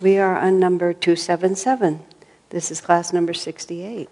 We are on number 277. This is class number 68.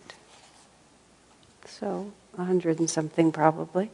So, a hundred and something probably.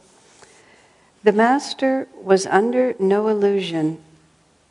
The Master was under no illusion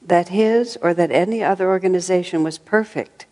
that his or that any other organization was perfect,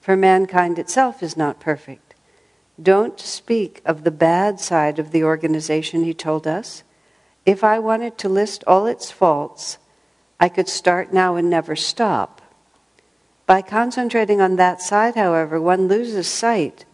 for mankind itself is not perfect. Don't speak of the bad side of the organization, he told us. If I wanted to list all its faults, I could start now and never stop. By concentrating on that side, however, one loses sight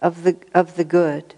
of the, of the good.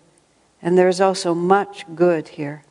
And there is also much good here.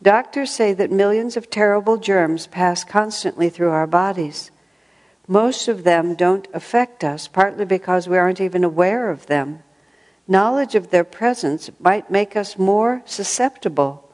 Doctors say that millions of terrible germs pass constantly through our bodies. Most of them don't affect us, partly because we aren't even aware of them. Knowledge of their presence might make us more susceptible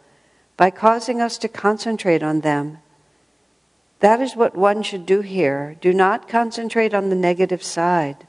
by causing us to concentrate on them that is what one should do here. Do not concentrate on the negative side.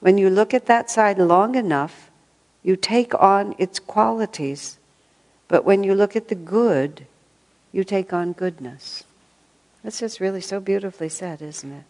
When you look at that side long enough, you take on its qualities. But when you look at the good, you take on goodness. That's just really so beautifully said, isn't it?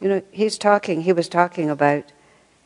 You know, he's talking, he was talking about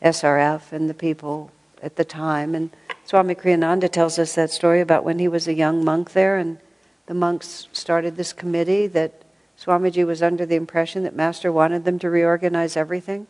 SRF and the people at the time. And Swami Kriyananda tells us that story about when he was a young monk there and the monks started this committee that Swamiji was under the impression that Master wanted them to reorganize everything,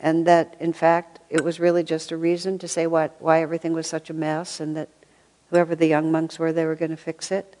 and that in fact it was really just a reason to say what, why everything was such a mess, and that whoever the young monks were, they were going to fix it.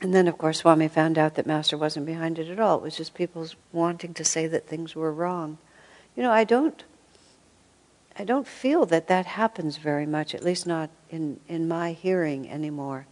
And then, of course, Swami found out that Master wasn't behind it at all. It was just people's wanting to say that things were wrong. You know, I don't, I don't feel that that happens very much, at least not in, in my hearing anymore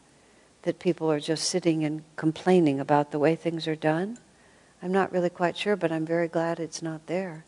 that people are just sitting and complaining about the way things are done. I'm not really quite sure, but I'm very glad it's not there.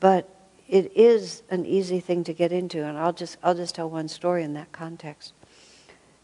But it is an easy thing to get into, and I'll just, I'll just tell one story in that context.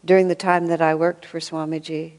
During the time that I worked for Swamiji,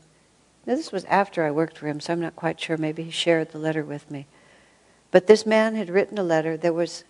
now this was after I worked for him, so I'm not quite sure. Maybe he shared the letter with me. But this man had written a letter. There was,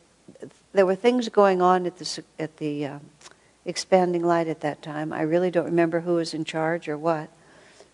there were things going on at the at the uh, expanding light at that time. I really don't remember who was in charge or what,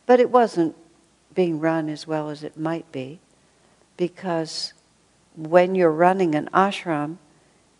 but it wasn't being run as well as it might be because when you're running an ashram,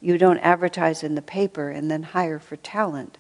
you don't advertise in the paper and then hire for talent.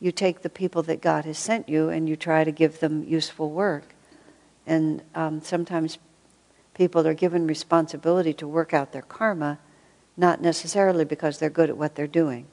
You take the people that God has sent you and you try to give them useful work. And um, sometimes people are given responsibility to work out their karma, not necessarily because they're good at what they're doing.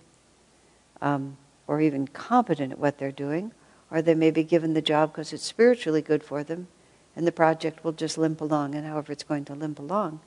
Um, or even competent at what they're doing, or they may be given the job because it's spiritually good for them, and the project will just limp along, and however it's going to limp along.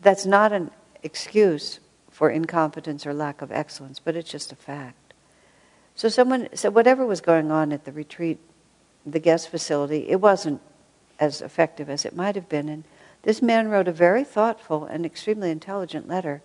That's not an excuse for incompetence or lack of excellence, but it's just a fact. So someone so whatever was going on at the retreat, the guest facility, it wasn't as effective as it might have been. And this man wrote a very thoughtful and extremely intelligent letter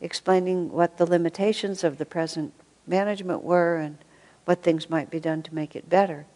explaining what the limitations of the present management were and what things might be done to make it better.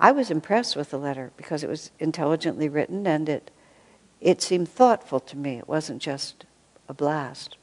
I was impressed with the letter because it was intelligently written and it it seemed thoughtful to me. It wasn't just a blast.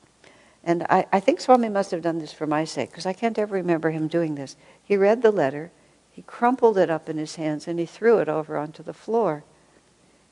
And I, I think Swami must have done this for my sake because I can't ever remember him doing this. He read the letter, he crumpled it up in his hands, and he threw it over onto the floor.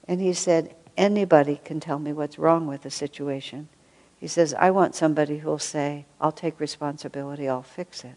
And he said, Anybody can tell me what's wrong with the situation. He says, I want somebody who'll say, I'll take responsibility, I'll fix it.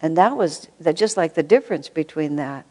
And that was that just like the difference between that.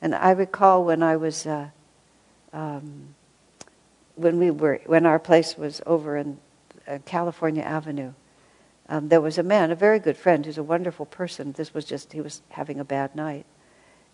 And I recall when I was, uh, um, when we were, when our place was over in uh, California Avenue, um, there was a man, a very good friend, who's a wonderful person. This was just, he was having a bad night.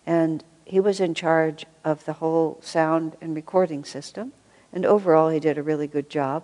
And he was in charge of the whole sound and recording system. And overall, he did a really good job.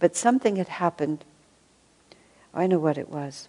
But something had happened. I know what it was.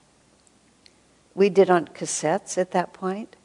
We did on cassettes at that point,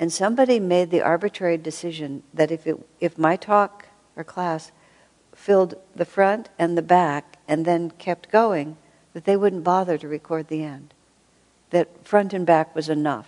and somebody made the arbitrary decision that if, it, if my talk or class filled the front and the back and then kept going, that they wouldn't bother to record the end. That front and back was enough.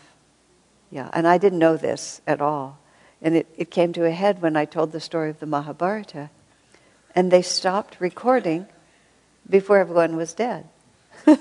Yeah, and I didn't know this at all. And it, it came to a head when I told the story of the Mahabharata. And they stopped recording before everyone was dead. and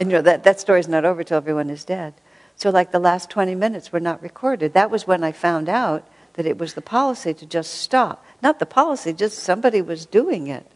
you know, that, that story's not over till everyone is dead. So, like the last 20 minutes were not recorded. That was when I found out that it was the policy to just stop. Not the policy, just somebody was doing it.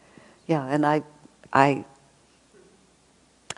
Yeah, and I, I,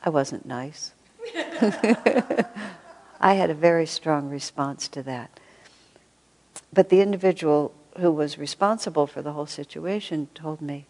I wasn't nice. I had a very strong response to that. But the individual who was responsible for the whole situation told me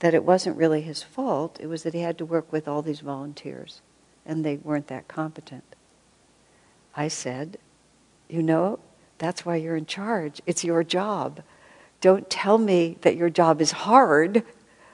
that it wasn't really his fault, it was that he had to work with all these volunteers, and they weren't that competent. I said, You know, that's why you're in charge. It's your job. Don't tell me that your job is hard.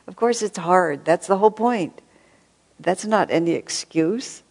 Of course, it's hard. That's the whole point. That's not any excuse.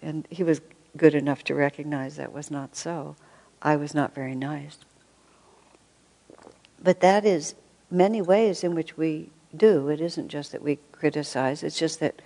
And he was good enough to recognize that was not so. I was not very nice. But that is many ways in which we do. It isn't just that we criticize, it's just that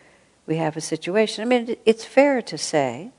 we have a situation. I mean, it's fair to say,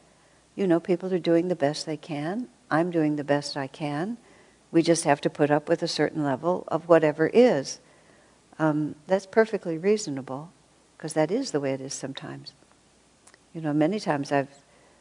you know, people are doing the best they can. I'm doing the best I can. We just have to put up with a certain level of whatever is. Um, that's perfectly reasonable, because that is the way it is sometimes. You know, many times I've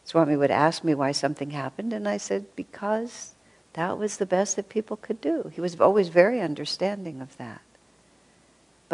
Swami would ask me why something happened, and I said, because that was the best that people could do. He was always very understanding of that.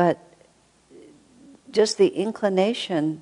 But just the inclination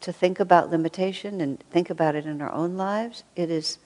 to think about limitation and think about it in our own lives, it is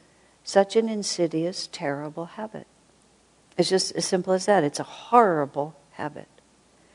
such an insidious, terrible habit. It's just as simple as that. It's a horrible habit.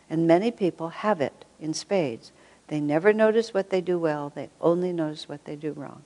And many people have it in spades. They never notice what they do well, they only notice what they do wrong.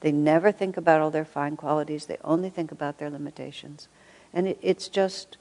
They never think about all their fine qualities, they only think about their limitations. And it, it's just,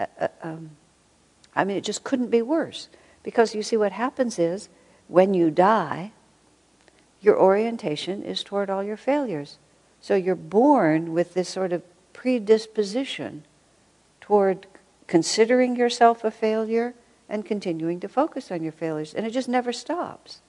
uh, uh, um, I mean, it just couldn't be worse. Because you see, what happens is when you die, your orientation is toward all your failures. So you're born with this sort of predisposition toward considering yourself a failure and continuing to focus on your failures. And it just never stops.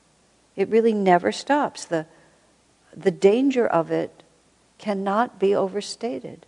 It really never stops. The, the danger of it cannot be overstated.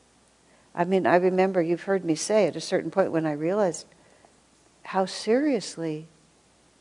I mean, I remember you've heard me say at a certain point when I realized how seriously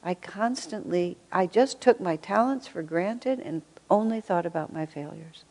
I constantly, I just took my talents for granted and only thought about my failures.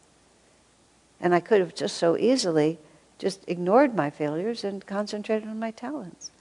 And I could have just so easily just ignored my failures and concentrated on my talents.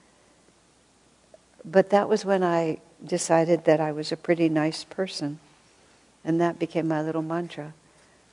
But that was when I decided that I was a pretty nice person. And that became my little mantra.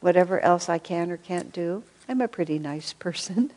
Whatever else I can or can't do, I'm a pretty nice person.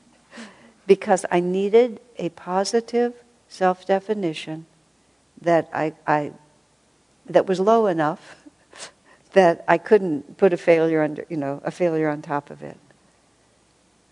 because I needed a positive self definition that I, I that was low enough that I couldn't put a failure under you know a failure on top of it.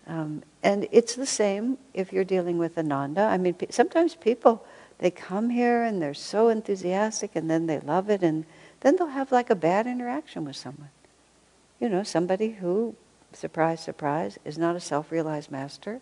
Um, and it's the same if you're dealing with Ananda. I mean, sometimes people they come here and they're so enthusiastic and then they love it and then they'll have like a bad interaction with someone. You know, somebody who, surprise, surprise, is not a self-realized master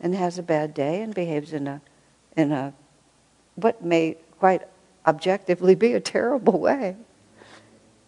and has a bad day and behaves in a, in a, what may quite objectively be a terrible way.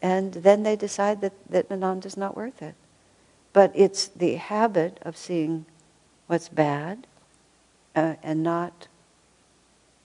And then they decide that, that is not worth it. But it's the habit of seeing what's bad uh, and not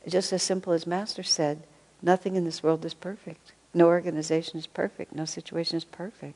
just as simple as Master said, nothing in this world is perfect. No organization is perfect. No situation is perfect.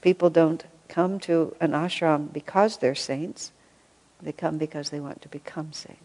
People don't come to an ashram because they're saints. They come because they want to become saints.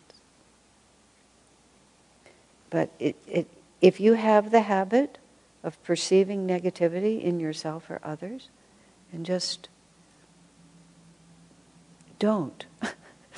But it, it, if you have the habit of perceiving negativity in yourself or others, and just don't.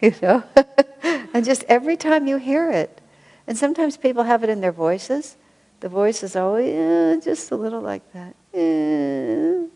you know? and just every time you hear it, and sometimes people have it in their voices. The voice is always eh, just a little like that. Eh.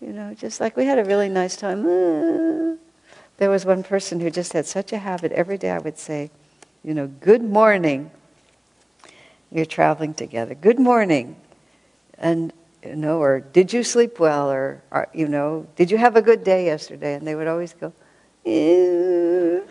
You know, just like we had a really nice time. Eh. There was one person who just had such a habit. Every day I would say, you know, good morning. You're traveling together. Good morning. And, you know, or did you sleep well? Or, or you know, did you have a good day yesterday? And they would always go, and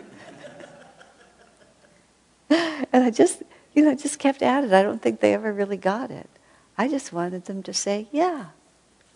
I just, you know, just kept at it. I don't think they ever really got it. I just wanted them to say, yeah,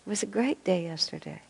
it was a great day yesterday.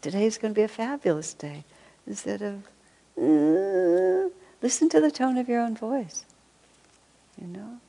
Today's going to be a fabulous day. Instead of, uh, listen to the tone of your own voice. You know?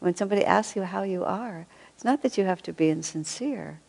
When somebody asks you how you are, it's not that you have to be insincere.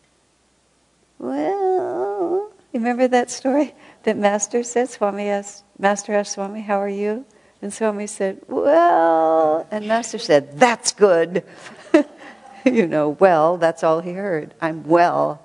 Well, you Remember that story that Master said? Swami asked, Master asked Swami, How are you? And Swami said, Well, and Master said, That's good. you know, well, that's all he heard. I'm well.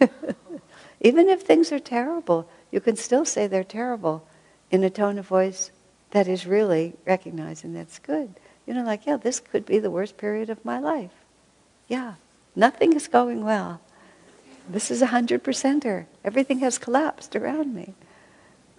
Even if things are terrible, you can still say they're terrible in a tone of voice that is really recognizing that's good. You know, like, yeah, this could be the worst period of my life. Yeah, nothing is going well. This is a hundred percenter. Everything has collapsed around me.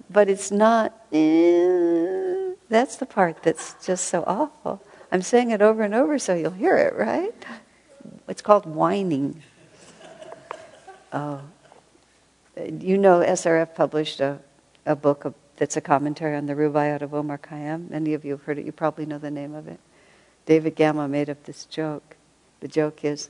But it's not, eh, that's the part that's just so awful. I'm saying it over and over so you'll hear it, right? It's called whining. Oh. You know, SRF published a, a book of, that's a commentary on the Rubaiyat of Omar Khayyam. Many of you have heard it, you probably know the name of it. David Gamma made up this joke. The joke is,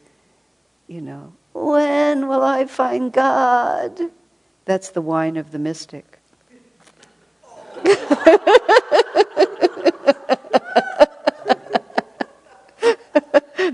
you know, when will I find God? That's the whine of the mystic.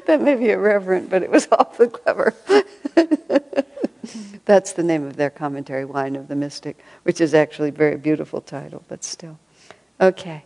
that may be irreverent, but it was awfully clever. That's the name of their commentary, Wine of the Mystic, which is actually a very beautiful title, but still. Okay.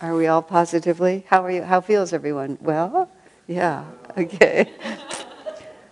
Are we all positively? How are you? How feels everyone? Well? Yeah. Okay.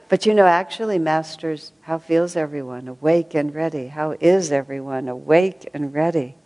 But you know, actually, masters, how feels everyone? Awake and ready. How is everyone? Awake and ready.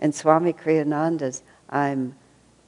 And Swami Kriyananda's, I'm,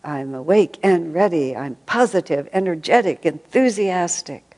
I'm awake and ready. I'm positive, energetic, enthusiastic.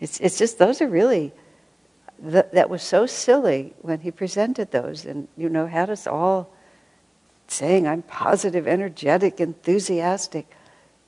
It's, it's just, those are really, that, that was so silly when he presented those and, you know, had us all saying, I'm positive, energetic, enthusiastic.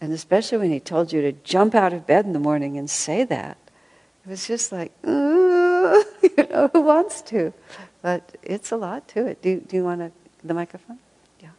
And especially when he told you to jump out of bed in the morning and say that. It was just like, Ooh, you know, who wants to? But it's a lot to it. Do, do you want to, the microphone? Yeah.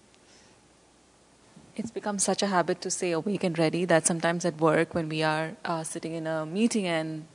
It's become such a habit to stay awake and ready that sometimes at work, when we are uh, sitting in a meeting and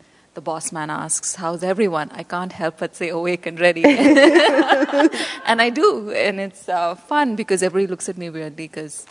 the boss man asks, How's everyone? I can't help but say awake and ready. and I do. And it's uh, fun because everybody looks at me weirdly because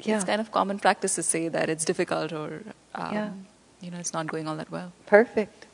yeah. it's kind of common practice to say that it's difficult or. Um, yeah you know, it's not going all that well. Perfect.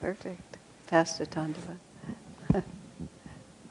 Perfect. Pastor Tandava.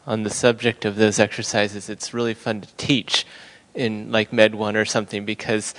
On the subject of those exercises, it's really fun to teach in like Med 1 or something because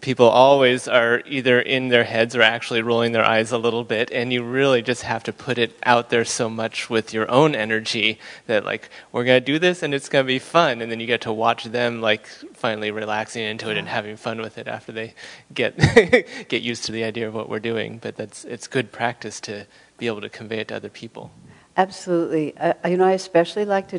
people always are either in their heads or actually rolling their eyes a little bit and you really just have to put it out there so much with your own energy that like we're going to do this and it's going to be fun and then you get to watch them like finally relaxing into it and having fun with it after they get get used to the idea of what we're doing but that's it's good practice to be able to convey it to other people Absolutely. Uh, you know, I especially like to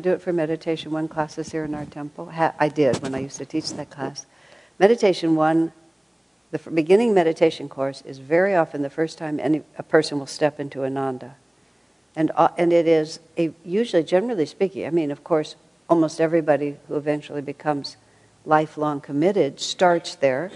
do it for meditation one classes here in our temple. Ha- I did when I used to teach that class. Meditation one the beginning meditation course is very often the first time any, a person will step into Ananda. And, uh, and it is a, usually, generally speaking, I mean, of course, almost everybody who eventually becomes lifelong committed starts there.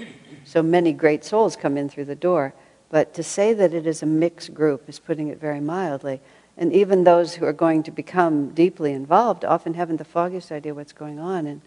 So many great souls come in through the door. But to say that it is a mixed group is putting it very mildly. And even those who are going to become deeply involved often haven't the foggiest idea what's going on. And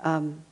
um,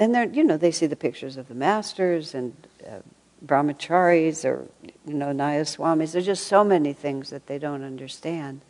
and they're, you know, they see the pictures of the masters and uh, brahmacharis or, you know, Nayaswamis. There's just so many things that they don't understand.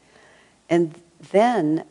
And then,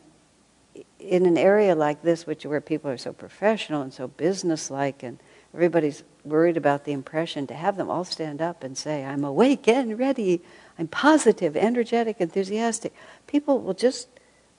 in an area like this, which where people are so professional and so businesslike, and everybody's worried about the impression, to have them all stand up and say, "I'm awake and ready. I'm positive, energetic, enthusiastic," people will just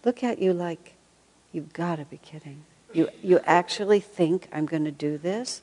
look at you like, "You've got to be kidding." You, you actually think, I'm going to do this?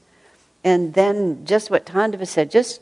And then just what Tandava said, just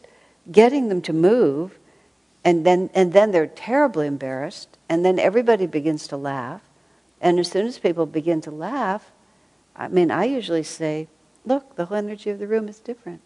getting them to move, and then, and then they're terribly embarrassed, and then everybody begins to laugh. And as soon as people begin to laugh, I mean, I usually say, look, the whole energy of the room is different.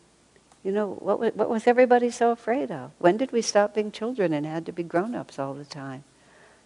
You know, what, what was everybody so afraid of? When did we stop being children and had to be grown ups all the time?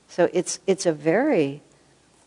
So it's, it's a very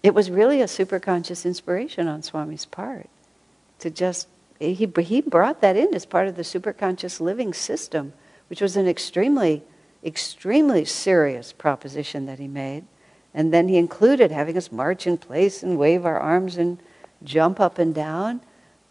it was really a superconscious inspiration on Swami's part to just, he, he brought that in as part of the superconscious living system, which was an extremely, extremely serious proposition that he made. And then he included having us march in place and wave our arms and jump up and down.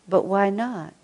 But why not?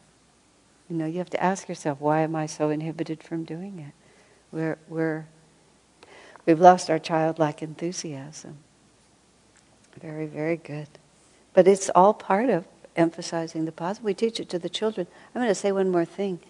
You know, you have to ask yourself, why am I so inhibited from doing it? We're, we're We've lost our childlike enthusiasm. Very, very good. But it's all part of emphasizing the positive. We teach it to the children. I'm going to say one more thing.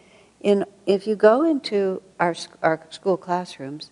In, if you go into our, our school classrooms,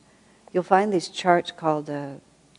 you'll find these charts called uh,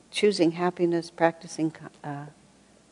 choosing happiness, practicing, uh,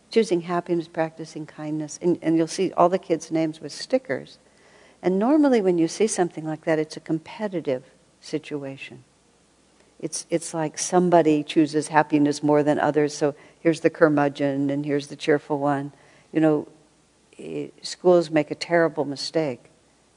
choosing happiness, practicing kindness, and, and you'll see all the kids' names with stickers. And normally, when you see something like that, it's a competitive situation. It's, it's like somebody chooses happiness more than others, so here's the curmudgeon and here's the cheerful one. You know, eh, schools make a terrible mistake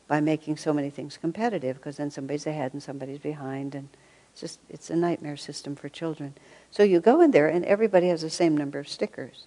by making so many things competitive because then somebody's ahead and somebody's behind and it's just it's a nightmare system for children. So you go in there and everybody has the same number of stickers.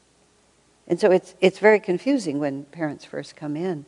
And so it's it's very confusing when parents first come in.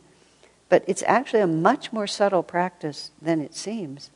But it's actually a much more subtle practice than it seems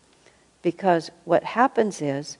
because what happens is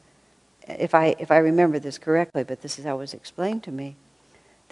if i if i remember this correctly but this is how it was explained to me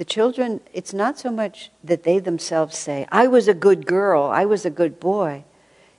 the children, it's not so much that they themselves say, I was a good girl, I was a good boy,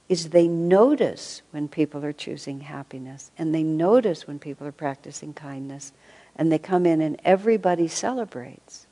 is they notice when people are choosing happiness and they notice when people are practicing kindness and they come in and everybody celebrates.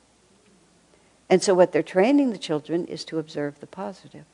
And so what they're training the children is to observe the positive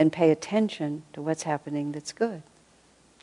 and pay attention to what's happening that's good.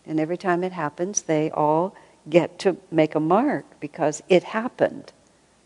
And every time it happens, they all get to make a mark because it happened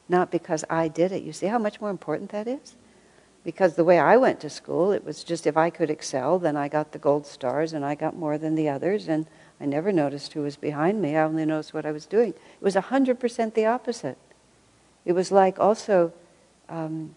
not because I did it. You see how much more important that is? Because the way I went to school, it was just if I could excel, then I got the gold stars and I got more than the others, and I never noticed who was behind me. I only noticed what I was doing. It was 100% the opposite. It was like also um,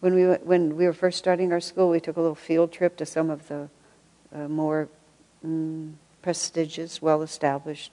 when, we, when we were first starting our school, we took a little field trip to some of the uh, more mm, prestigious, well established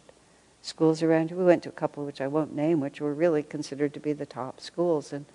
schools around here. We went to a couple which I won't name, which were really considered to be the top schools. And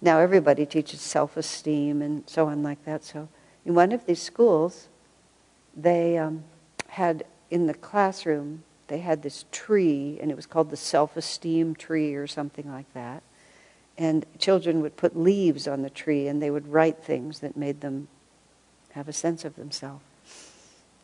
now everybody teaches self esteem and so on, like that. So in one of these schools, they um, had in the classroom, they had this tree, and it was called the self esteem tree or something like that. And children would put leaves on the tree and they would write things that made them have a sense of themselves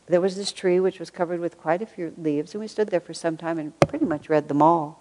there was this tree which was covered with quite a few leaves, and we stood there for some time and pretty much read them all.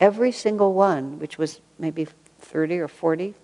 Every single one, which was maybe 30 or 40,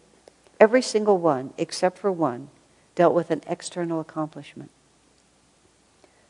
every single one, except for one, dealt with an external accomplishment.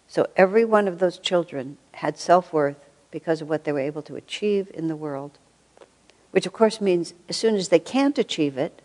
So every one of those children had self worth because of what they were able to achieve in the world, which of course means as soon as they can't achieve it,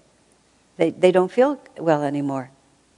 they, they don't feel well anymore.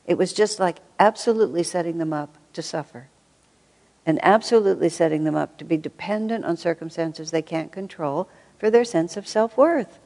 It was just like absolutely setting them up to suffer and absolutely setting them up to be dependent on circumstances they can't control for their sense of self worth.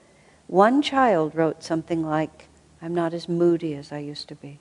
One child wrote something like, I'm not as moody as I used to be.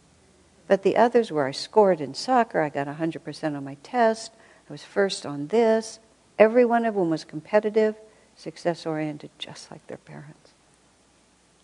But the others were, I scored in soccer, I got 100% on my test, I was first on this. Every one of them was competitive, success oriented, just like their parents.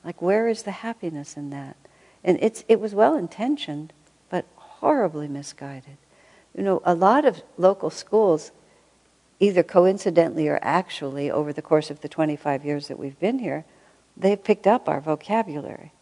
Like, where is the happiness in that? And it's, it was well intentioned, but horribly misguided. You know, a lot of local schools, either coincidentally or actually, over the course of the 25 years that we've been here, they've picked up our vocabulary.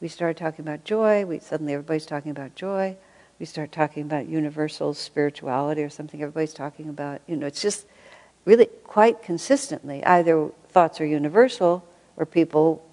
We started talking about joy, we, suddenly everybody's talking about joy. We start talking about universal spirituality or something, everybody's talking about, you know, it's just really quite consistently either thoughts are universal or people,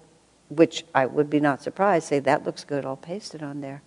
which I would be not surprised, say that looks good, I'll paste it on there.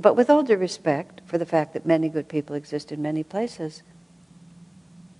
But with all due respect for the fact that many good people exist in many places,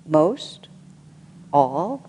most, all,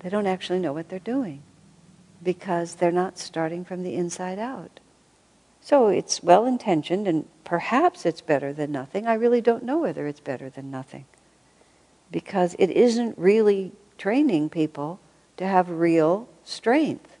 they don't actually know what they're doing because they're not starting from the inside out. So it's well intentioned and perhaps it's better than nothing. I really don't know whether it's better than nothing because it isn't really training people to have real strength.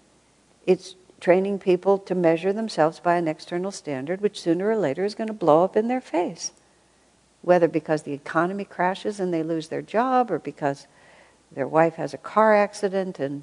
It's training people to measure themselves by an external standard, which sooner or later is going to blow up in their face. Whether because the economy crashes and they lose their job, or because their wife has a car accident and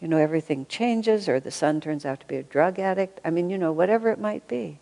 you know everything changes, or the son turns out to be a drug addict. I mean, you know, whatever it might be.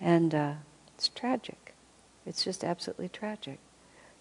And uh, it's tragic. It's just absolutely tragic.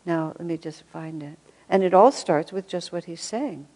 Now, let me just find it. And it all starts with just what he's saying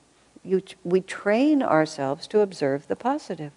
you, we train ourselves to observe the positive.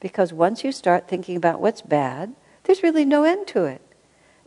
Because once you start thinking about what's bad, there's really no end to it.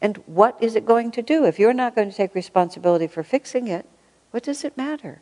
And what is it going to do? If you're not going to take responsibility for fixing it, what does it matter?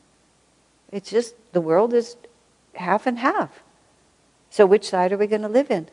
It's just the world is half and half. So which side are we going to live in?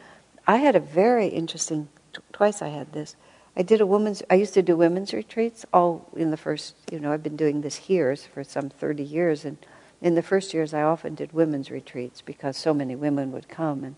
I had a very interesting, twice I had this. I did a woman's, I used to do women's retreats all in the first, you know, I've been doing this here for some 30 years. And in the first years, I often did women's retreats because so many women would come. And,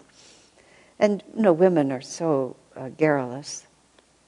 and you know, women are so uh, garrulous.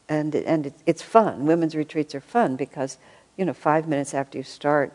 And, and it, it's fun. Women's retreats are fun because, you know, five minutes after you start,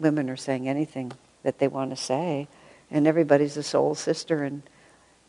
women are saying anything that they want to say. And everybody's a soul sister and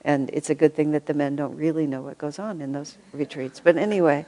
and it's a good thing that the men don't really know what goes on in those retreats. But anyway,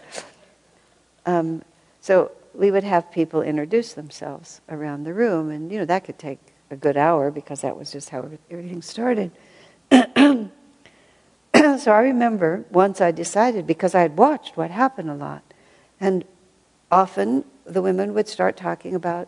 um, so we would have people introduce themselves around the room, and you know that could take a good hour because that was just how everything started. so I remember once I decided because I had watched what happened a lot, and often the women would start talking about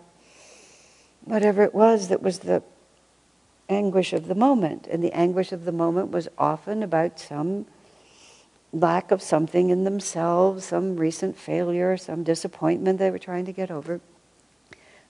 whatever it was that was the anguish of the moment. And the anguish of the moment was often about some lack of something in themselves, some recent failure, some disappointment they were trying to get over.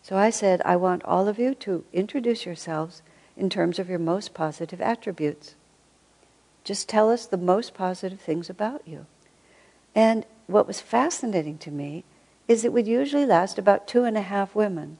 So I said, I want all of you to introduce yourselves in terms of your most positive attributes. Just tell us the most positive things about you. And what was fascinating to me is it would usually last about two and a half women.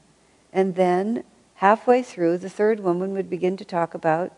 And then halfway through, the third woman would begin to talk about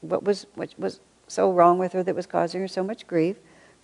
what was, what was so wrong with her that was causing her so much grief.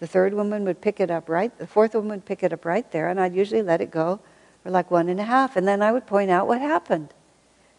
The third woman would pick it up right, the fourth woman would pick it up right there, and I'd usually let it go for like one and a half, and then I would point out what happened.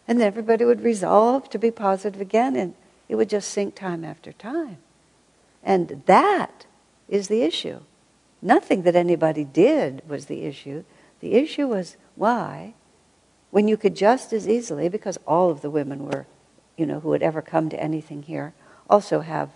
And everybody would resolve to be positive again, and it would just sink time after time. And that is the issue. Nothing that anybody did was the issue. The issue was why when you could just as easily, because all of the women were, you know, who had ever come to anything here, also have,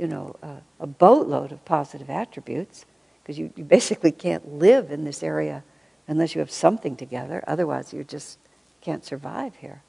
you know, uh, a boatload of positive attributes, because you, you basically can't live in this area unless you have something together. Otherwise, you just can't survive here.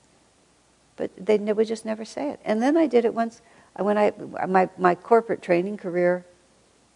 But they would just never say it. And then I did it once uh, when I my my corporate training career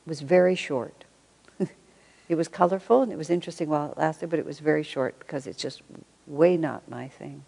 was very short. it was colorful and it was interesting while it lasted, but it was very short because it's just way not my thing.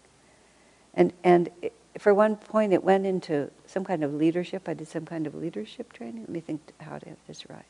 And, and for one point, it went into some kind of leadership. I did some kind of leadership training. Let me think how to have this right.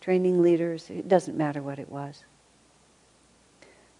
Training leaders, it doesn't matter what it was.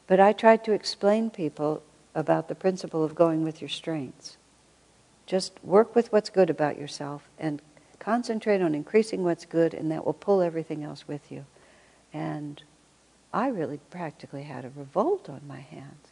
But I tried to explain people about the principle of going with your strengths. Just work with what's good about yourself and concentrate on increasing what's good, and that will pull everything else with you. And I really practically had a revolt on my hands.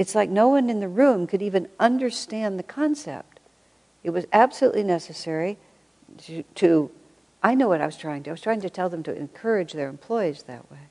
It's like no one in the room could even understand the concept. It was absolutely necessary to, to, I know what I was trying to. I was trying to tell them to encourage their employees that way.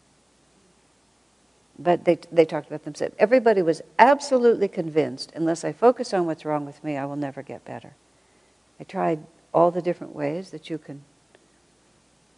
But they, they talked about themselves. Everybody was absolutely convinced unless I focus on what's wrong with me, I will never get better. I tried all the different ways that you can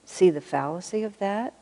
see the fallacy of that,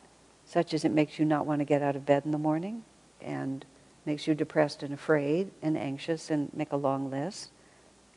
such as it makes you not want to get out of bed in the morning and makes you depressed and afraid and anxious and make a long list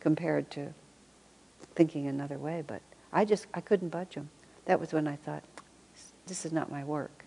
compared to thinking another way. But I just, I couldn't budge them. That was when I thought, this is not my work.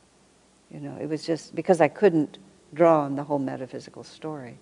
You know, it was just because I couldn't draw on the whole metaphysical story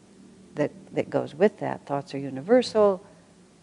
that, that goes with that. Thoughts are universal.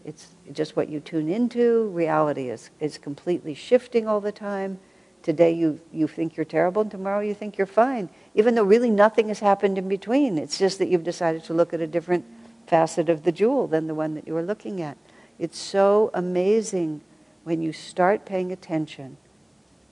It's just what you tune into. Reality is, is completely shifting all the time. Today you, you think you're terrible, and tomorrow you think you're fine, even though really nothing has happened in between. It's just that you've decided to look at a different facet of the jewel than the one that you were looking at. It's so amazing when you start paying attention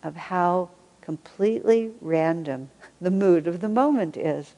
of how completely random the mood of the moment is,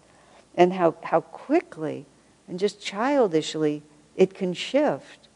and how, how quickly and just childishly it can shift,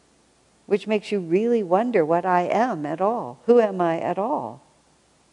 which makes you really wonder what I am at all. Who am I at all?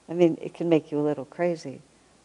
I mean, it can make you a little crazy,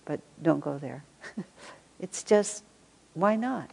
but don't go there. it's just, why not?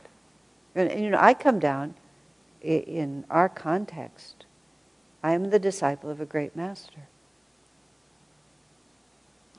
And, and, you know, I come down in our context. I am the disciple of a great master.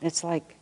It's like,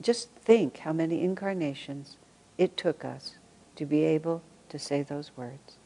just think how many incarnations it took us to be able to say those words.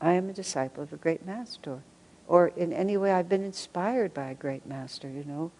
I am a disciple of a great master or in any way I've been inspired by a great master, you know.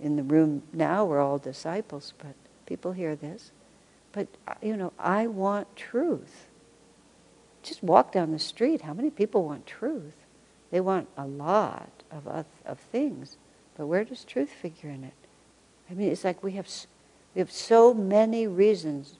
in the room now, we're all disciples, but people hear this. But, uh, you know, I want truth. Just walk down the street. How many people want truth? They want a lot of, of, of things. But where does truth figure in it? I mean, it's like we have, we have so many reasons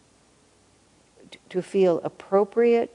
to, to feel appropriate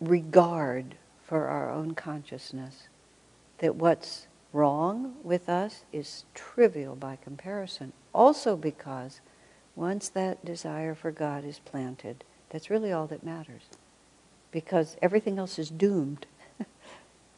regard for our own consciousness that what's wrong with us is trivial by comparison. Also, because once that desire for God is planted, that's really all that matters. Because everything else is doomed,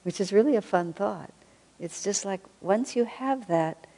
which is really a fun thought. It's just like once you have that,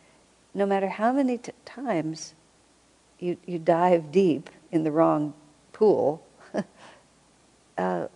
no matter how many t- times you, you dive deep in the wrong pool, uh,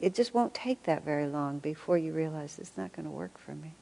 it just won't take that very long before you realize it's not going to work for me.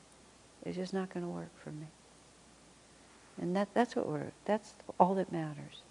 It's just not going to work for me. And that, that's what we're, that's all that matters.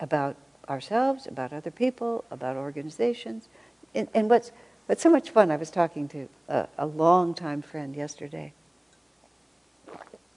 About ourselves, about other people, about organizations. And, and what's, what's so much fun, I was talking to a, a long-time friend yesterday.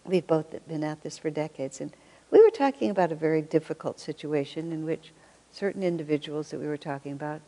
We've both been at this for decades. And we were talking about a very difficult situation in which certain individuals that we were talking about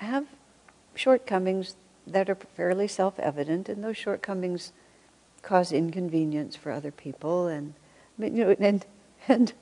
have shortcomings that are fairly self-evident, and those shortcomings cause inconvenience for other people. And you know, and and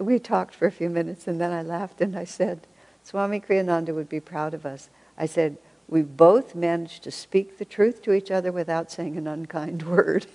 we talked for a few minutes, and then I laughed and I said, Swami Kriyananda would be proud of us. I said, we both managed to speak the truth to each other without saying an unkind word,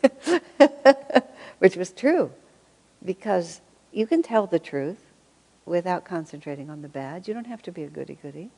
which was true, because you can tell the truth without concentrating on the bad. You don't have to be a goody goody.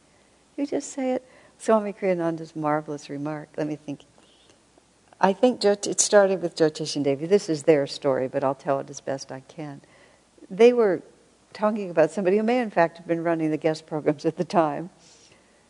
You just say it. Swami Kriyananda's marvelous remark. Let me think. I think it started with Jyotish and Devi. This is their story, but I'll tell it as best I can. They were talking about somebody who may, in fact, have been running the guest programs at the time,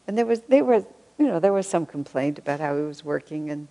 and there was they were you know there was some complaint about how he was working, and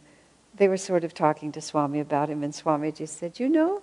they were sort of talking to Swami about him, and Swami just said, "You know,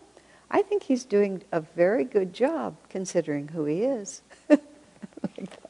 I think he's doing a very good job considering who he is." like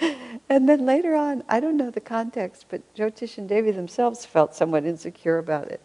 and then later on, I don't know the context, but Jyotish and Devi themselves felt somewhat insecure about it,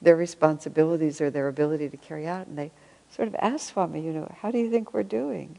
their responsibilities or their ability to carry out. And they sort of asked Swami, you know, how do you think we're doing?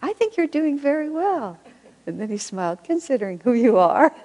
I think you're doing very well. And then he smiled, considering who you are.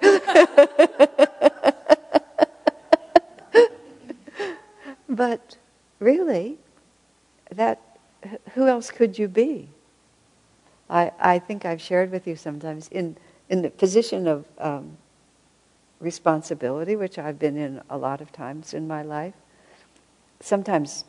but really, that who else could you be? I, I think I've shared with you sometimes in in the position of um, responsibility, which I've been in a lot of times in my life, sometimes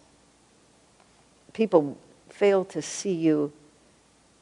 people fail to see you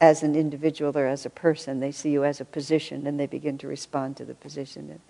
as an individual or as a person. They see you as a position and they begin to respond to the position.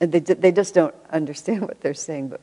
And, they, they just don't understand what they're saying. But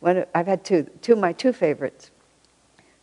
one, I've had two, two, my two favorites.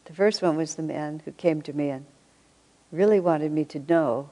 The first one was the man who came to me and really wanted me to know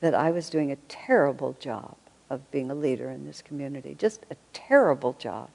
that I was doing a terrible job of being a leader in this community, just a terrible job.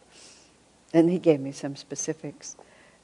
And he gave me some specifics.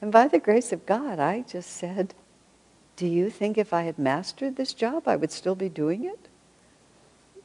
And by the grace of God, I just said, Do you think if I had mastered this job, I would still be doing it?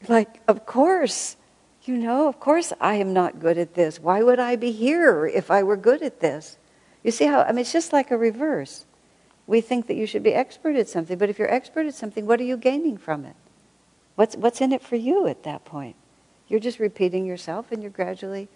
Like, of course. You know, of course I am not good at this. Why would I be here if I were good at this? You see how, I mean, it's just like a reverse. We think that you should be expert at something, but if you're expert at something, what are you gaining from it? What's, what's in it for you at that point? You're just repeating yourself and you're gradually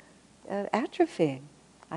uh, atrophying.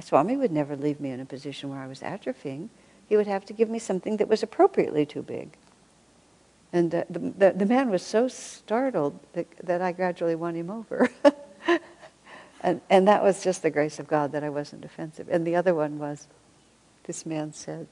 Swami would never leave me in a position where I was atrophying. He would have to give me something that was appropriately too big. And uh, the, the, the, man was so startled that, that I gradually won him over. and, and that was just the grace of God that I wasn't offensive. And the other one was this man said,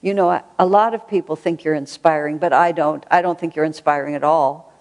you know, a lot of people think you're inspiring, but I don't. I don't think you're inspiring at all.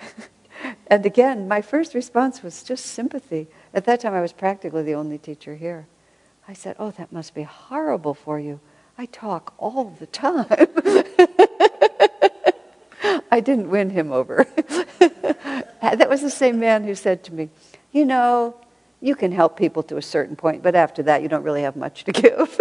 and again, my first response was just sympathy. At that time, I was practically the only teacher here. I said, Oh, that must be horrible for you. I talk all the time. I didn't win him over. that was the same man who said to me, You know, you can help people to a certain point, but after that, you don't really have much to give.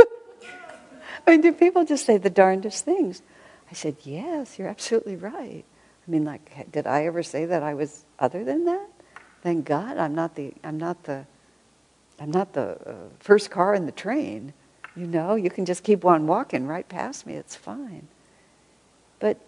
I mean, do people just say the darndest things? I said, Yes, you're absolutely right. I mean, like, did I ever say that I was other than that? Thank God I'm not the, I'm not the, I'm not the uh, first car in the train. You know, you can just keep on walking right past me. It's fine. But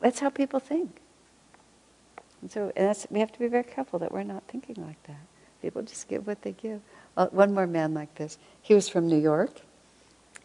that's how people think. And so and that's, we have to be very careful that we're not thinking like that. People just give what they give. Uh, one more man like this. He was from New York.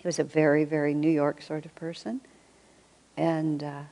He was a very, very New York sort of person. And uh,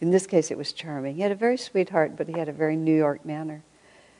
in this case, it was charming. He had a very sweet heart, but he had a very New York manner.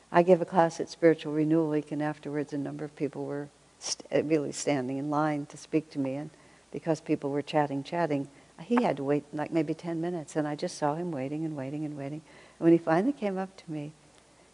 I gave a class at Spiritual Renewal Week, and afterwards, a number of people were st- uh, really standing in line to speak to me. And because people were chatting, chatting, he had to wait like maybe 10 minutes. And I just saw him waiting and waiting and waiting. And when he finally came up to me,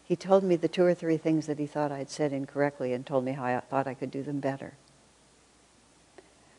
he told me the two or three things that he thought I'd said incorrectly and told me how I thought I could do them better.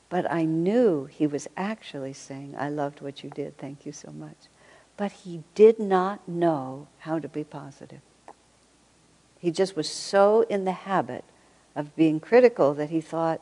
But I knew he was actually saying, I loved what you did, thank you so much. But he did not know how to be positive. He just was so in the habit of being critical that he thought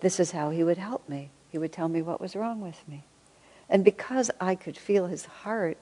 this is how he would help me. He would tell me what was wrong with me. And because I could feel his heart,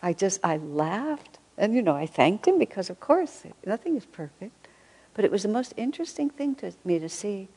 I just, I laughed. And, you know, I thanked him because, of course, nothing is perfect. But it was the most interesting thing to me to see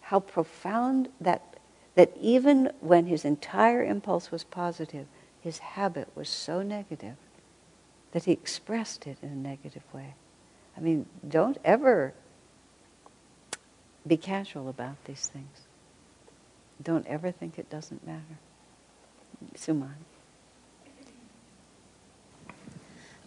how profound that that even when his entire impulse was positive, his habit was so negative that he expressed it in a negative way. I mean, don't ever be casual about these things. Don't ever think it doesn't matter. Suman.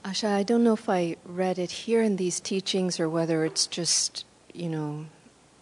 Asha, I don't know if I read it here in these teachings or whether it's just, you know,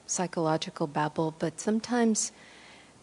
psychological babble, but sometimes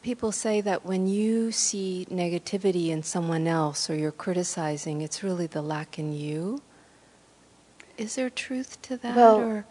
people say that when you see negativity in someone else or you're criticizing, it's really the lack in you. Is there truth to that? Well, or?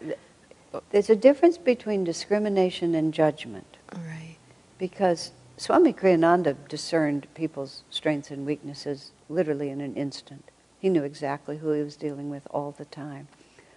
there's a difference between discrimination and judgment. Right. Because Swami Kriyananda discerned people's strengths and weaknesses literally in an instant. He knew exactly who he was dealing with all the time.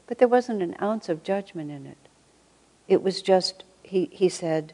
But there wasn't an ounce of judgment in it. It was just, he, he said,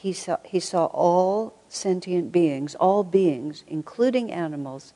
he saw, he saw all sentient beings, all beings, including animals,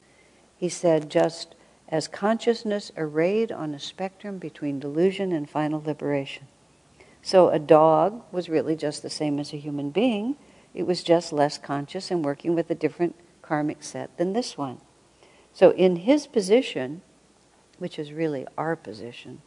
he said, just as consciousness arrayed on a spectrum between delusion and final liberation. So a dog was really just the same as a human being. It was just less conscious and working with a different karmic set than this one. So in his position, which is really our position,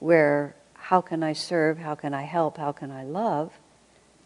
where how can I serve, how can I help, how can I love,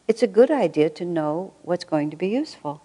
it's a good idea to know what's going to be useful.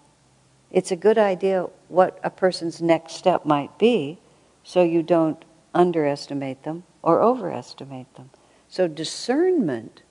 It's a good idea what a person's next step might be so you don't underestimate them or overestimate them. So discernment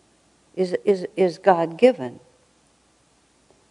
is, is, is God given.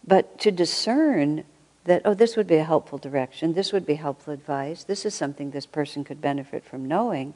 But to discern that, oh, this would be a helpful direction, this would be helpful advice, this is something this person could benefit from knowing,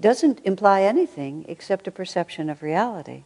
doesn't imply anything except a perception of reality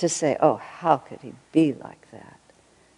to say, oh, how could he be like that?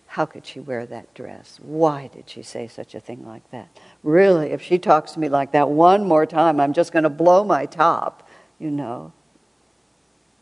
How could she wear that dress? Why did she say such a thing like that? Really, if she talks to me like that one more time, I'm just going to blow my top, you know.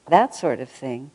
That sort of thing.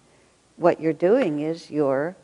What you're doing is you're,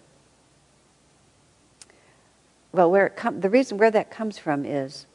well, where it com- the reason where that comes from is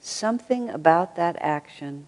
something about that action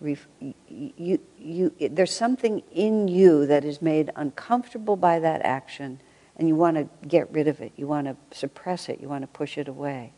you, you, there's something in you that is made uncomfortable by that action, and you want to get rid of it. You want to suppress it. You want to push it away.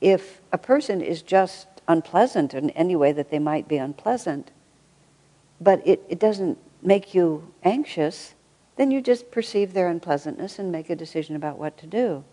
If a person is just unpleasant in any way that they might be unpleasant, but it, it doesn't make you anxious, then you just perceive their unpleasantness and make a decision about what to do.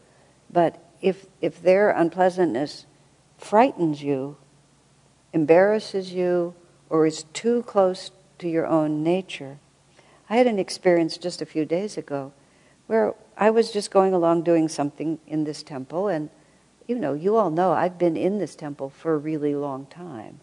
But if, if their unpleasantness frightens you, embarrasses you, or is too close to your own nature. I had an experience just a few days ago where I was just going along doing something in this temple, and you know, you all know I've been in this temple for a really long time.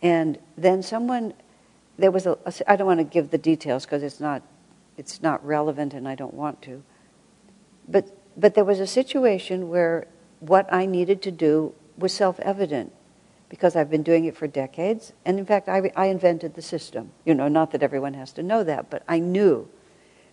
And then someone, there was a, I don't want to give the details because it's not, it's not relevant and I don't want to. But, but there was a situation where what I needed to do was self evident because I've been doing it for decades. And in fact, I, I invented the system. You know, not that everyone has to know that, but I knew.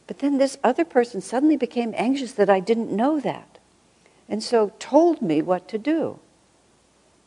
But then this other person suddenly became anxious that I didn't know that. And so told me what to do.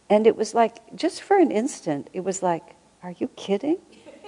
And it was like, just for an instant, it was like, are you kidding?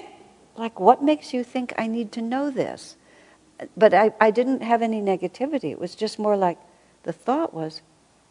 like, what makes you think I need to know this? But I, I didn't have any negativity. It was just more like the thought was,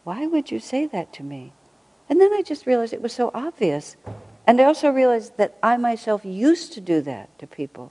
why would you say that to me? And then I just realized it was so obvious. And I also realized that I myself used to do that to people.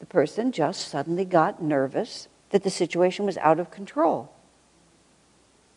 The person just suddenly got nervous that the situation was out of control.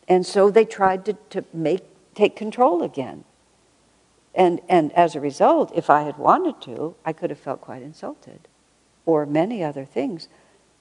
And so they tried to, to make, take control again. And, and as a result, if I had wanted to, I could have felt quite insulted, or many other things.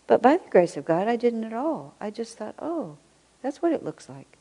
But by the grace of God, I didn't at all. I just thought, oh, that's what it looks like.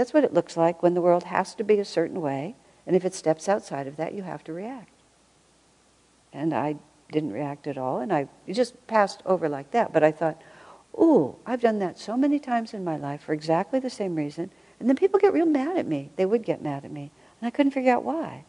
That's what it looks like when the world has to be a certain way, and if it steps outside of that, you have to react. And I didn't react at all, and I just passed over like that. But I thought, ooh, I've done that so many times in my life for exactly the same reason, and then people get real mad at me. They would get mad at me. And I couldn't figure out why.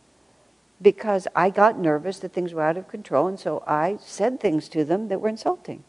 Because I got nervous that things were out of control, and so I said things to them that were insulting.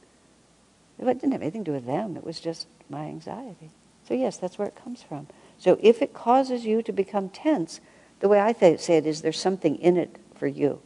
It didn't have anything to do with them, it was just my anxiety. So, yes, that's where it comes from. So, if it causes you to become tense, the way I th- say it is there's something in it for you.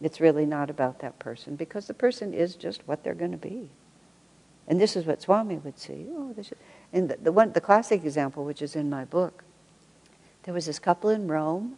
It's really not about that person because the person is just what they're going to be. And this is what Swami would see. Oh, this is, and the, the, one, the classic example, which is in my book, there was this couple in Rome,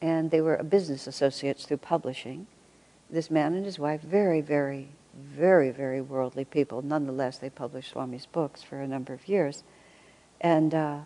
and they were business associates through publishing. This man and his wife, very, very, very, very worldly people. Nonetheless, they published Swami's books for a number of years. And uh,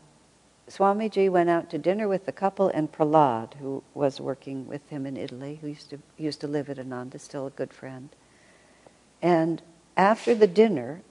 Swamiji went out to dinner with the couple and Prahlad, who was working with him in Italy, who used to, used to live at Ananda, still a good friend. And after the dinner,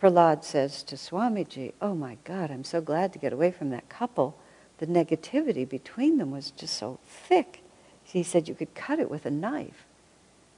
Prahlad says to Swamiji, Oh my God, I'm so glad to get away from that couple the negativity between them was just so thick. He said you could cut it with a knife.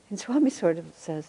And Swami sort of says,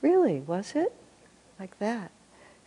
Really, was it? Like that.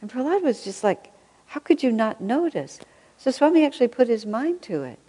And Prahlad was just like, How could you not notice? So Swami actually put his mind to it.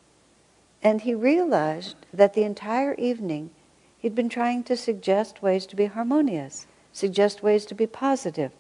And he realized that the entire evening he'd been trying to suggest ways to be harmonious, suggest ways to be positive.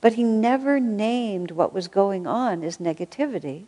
But he never named what was going on as negativity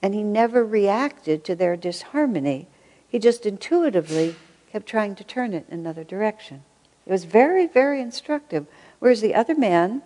and he never reacted to their disharmony. He just intuitively kept trying to turn it in another direction. It was very, very instructive. Whereas the other man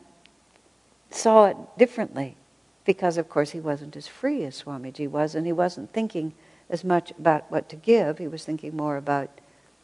saw it differently because, of course, he wasn't as free as Swamiji was, and he wasn't thinking as much about what to give. He was thinking more about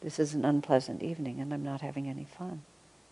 this is an unpleasant evening and I'm not having any fun.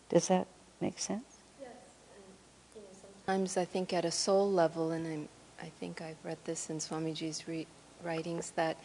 Does that make sense? Yes. And, you know, sometimes I think at a soul level, and I'm I think I've read this in Swamiji's re- writings that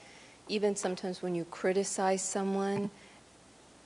even sometimes when you criticize someone,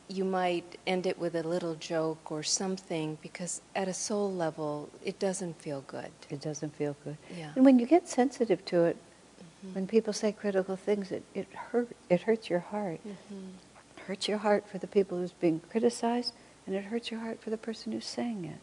you might end it with a little joke or something because at a soul level, it doesn't feel good. It doesn't feel good. Yeah. And when you get sensitive to it, mm-hmm. when people say critical things, it, it, hurt, it hurts your heart. Mm-hmm. It hurts your heart for the people who's being criticized, and it hurts your heart for the person who's saying it.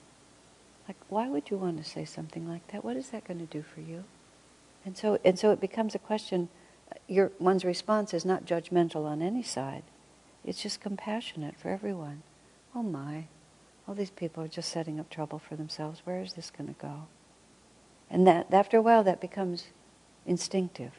Like, why would you want to say something like that? What is that going to do for you? And so, and so it becomes a question. Your, one's response is not judgmental on any side. It's just compassionate for everyone. Oh my, all these people are just setting up trouble for themselves. Where is this going to go? And that after a while, that becomes instinctive.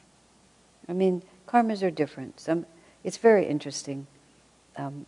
I mean, karmas are different. Some, it's very interesting. Um,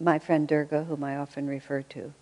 my friend Durga, whom I often refer to,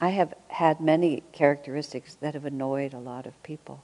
I have had many characteristics that have annoyed a lot of people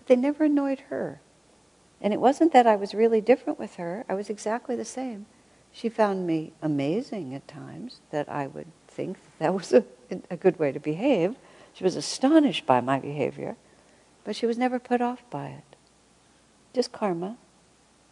but they never annoyed her. And it wasn't that I was really different with her, I was exactly the same. She found me amazing at times, that I would think that was a, a good way to behave. She was astonished by my behavior, but she was never put off by it. Just karma,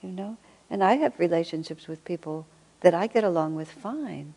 you know? And I have relationships with people that I get along with fine,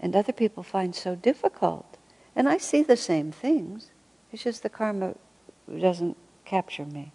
and other people find so difficult. And I see the same things. It's just the karma doesn't capture me.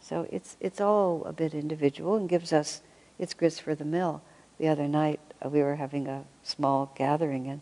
So it's, it's all a bit individual and gives us its grist for the mill. The other night uh, we were having a small gathering and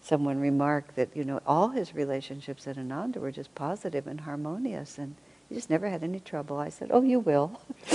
someone remarked that, you know, all his relationships at Ananda were just positive and harmonious and he just never had any trouble. I said, oh, you will.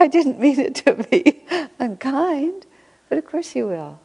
I didn't mean it to be unkind, but of course you will.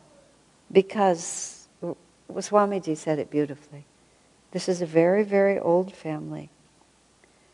Because Swamiji said it beautifully. This is a very, very old family.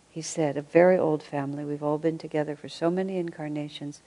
He said, a very old family. We've all been together for so many incarnations.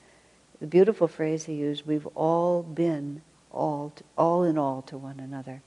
the beautiful phrase he used, we've all been all, to, all in all to one another.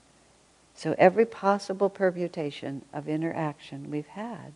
So every possible permutation of interaction we've had,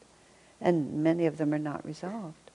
and many of them are not resolved.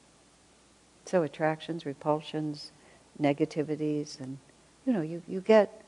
So attractions, repulsions, negativities, and you know, you, you get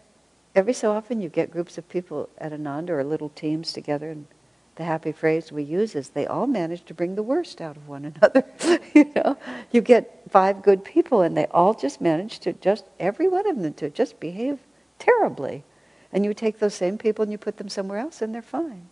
every so often you get groups of people at Ananda or little teams together and the happy phrase we use is they all manage to bring the worst out of one another. you know, you get five good people and they all just manage to just every one of them to just behave terribly. And you take those same people and you put them somewhere else and they're fine.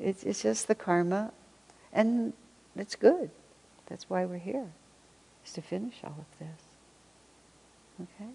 It's, it's just the karma and it's good. That's why we're here, is to finish all of this. Okay?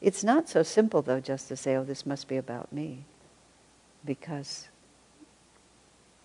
It's not so simple, though, just to say, oh, this must be about me, because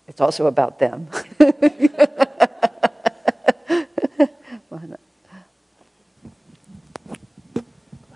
it's also about them.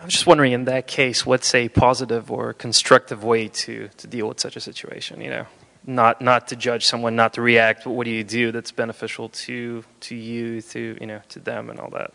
I'm just wondering, in that case, what's a positive or constructive way to, to deal with such a situation? You know, not not to judge someone, not to react, but what do you do that's beneficial to to you, to you know, to them, and all that?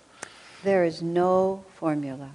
There is no formula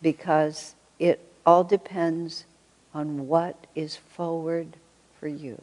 because it all depends on what is forward for you.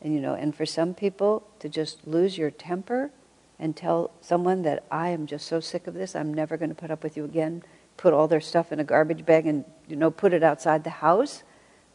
And you know, and for some people to just lose your temper and tell someone that I am just so sick of this, I'm never going to put up with you again, put all their stuff in a garbage bag and you know put it outside the house,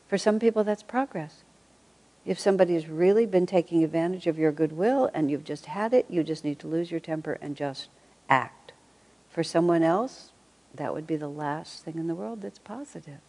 for some people that's progress. If somebody has really been taking advantage of your goodwill and you've just had it, you just need to lose your temper and just act. For someone else, that would be the last thing in the world that's positive.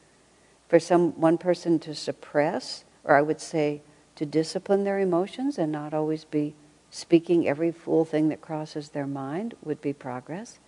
For some one person to suppress, or I would say to discipline their emotions and not always be speaking every fool thing that crosses their mind would be progress.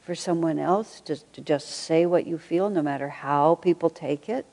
For someone else to, to just say what you feel, no matter how people take it,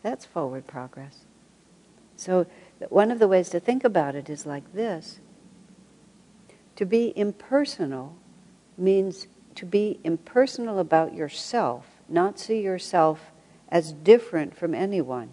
that's forward progress. So, one of the ways to think about it is like this to be impersonal means to be impersonal about yourself, not see yourself as different from anyone.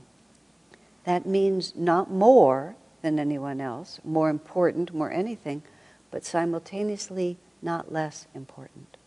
That means not more than anyone else, more important, more anything, but simultaneously not less important.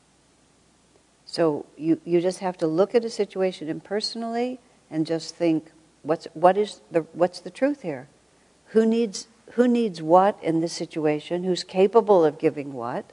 So you, you just have to look at a situation impersonally and just think, what's, what is the, what's the truth here? Who needs, who needs what in this situation? Who's capable of giving what?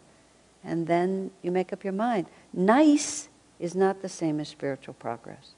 and then you make up your mind. Nice is not the same as spiritual progress.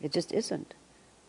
It just isn't.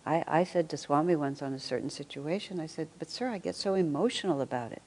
I, I said to Swami once on a certain situation, I said, But sir, I get so emotional about it.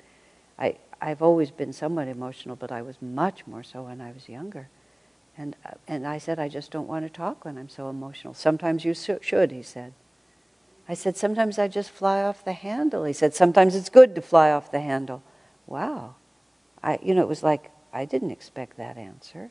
I, I've always been somewhat emotional, but I was much more so when I was younger. And, uh, and I said, I just don't want to talk when I'm so emotional. Sometimes you should, he said. I said, sometimes I just fly off the handle. He said, sometimes it's good to fly off the handle. Wow. I, you know, it was like, I didn't expect that answer.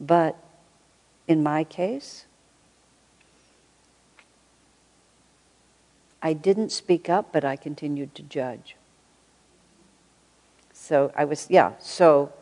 But in my case, I didn't speak up, but I continued to judge. So I was, yeah, so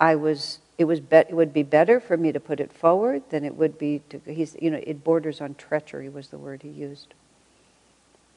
I was, it, was be, it would be better for me to put it forward than it would be to, he's, you know, it borders on treachery was the word he used.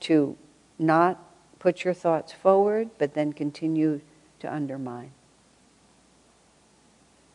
To not put your thoughts forward, but then continue to undermine.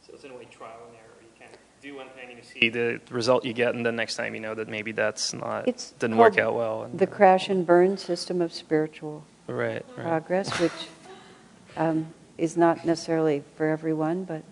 So it's in a way trial and error. You can do one thing and you see the result you get, and the next time you know that maybe that's not it's didn't work out well. the crash and burn system of spiritual right, right. progress, which um, is not necessarily for everyone, but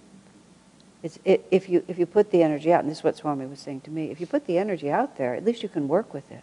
it's, it, if, you, if you put the energy out, and this is what Swami was saying to me, if you put the energy out there, at least you can work with it.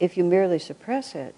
If you merely suppress it,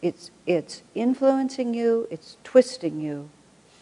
it's, it's influencing you, it's twisting you,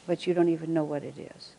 but you don't even know what it is.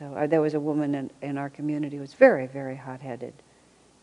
So uh, there was a woman in, in our community who was very, very hot headed.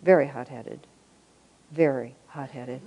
Very hot headed. Very hot headed.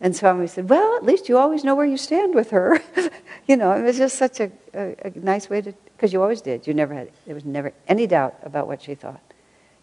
and Swami said, Well, at least you always know where you stand with her. you know, it was just such a, a, a nice way to, because you always did. You never had, there was never any doubt about what she thought.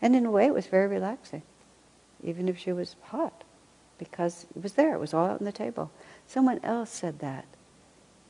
And in a way, it was very relaxing, even if she was hot because it was there. It was all out on the table. Someone else said that,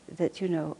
that, you know,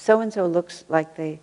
so and so looks like they,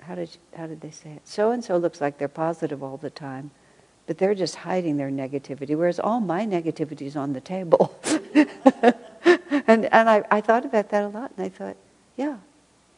how did, how did they say it? So and so looks like they're positive all the time, but they're just hiding their negativity, whereas all my negativity is on the table. and and I, I thought about that a lot, and I thought, yeah,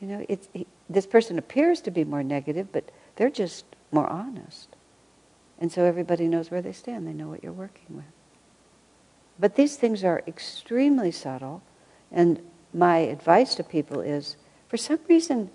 you know, it's he, this person appears to be more negative, but they're just more honest, and so everybody knows where they stand. They know what you're working with. But these things are extremely subtle, and my advice to people is, for some reason,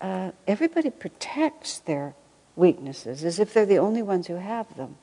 uh, everybody protects their weaknesses as if they're the only ones who have them.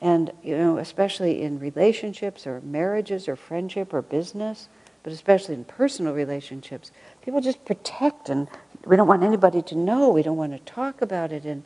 And, you know, especially in relationships or marriages or friendship or business, but especially in personal relationships, people just protect and we don't want anybody to know, we don't want to talk about it. And,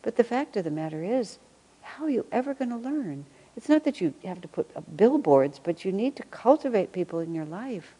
but the fact of the matter is, how are you ever going to learn? It's not that you have to put up billboards, but you need to cultivate people in your life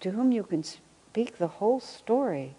to whom you can speak the whole story.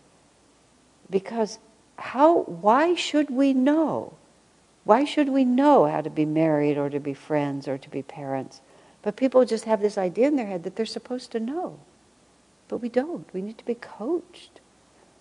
Because how, why should we know? Why should we know how to be married or to be friends or to be parents? But people just have this idea in their head that they're supposed to know. But we don't. We need to be coached.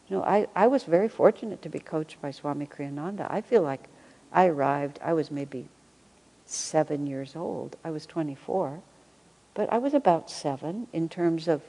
You know, I, I was very fortunate to be coached by Swami Kriyananda. I feel like I arrived, I was maybe seven years old. I was 24. But I was about seven in terms of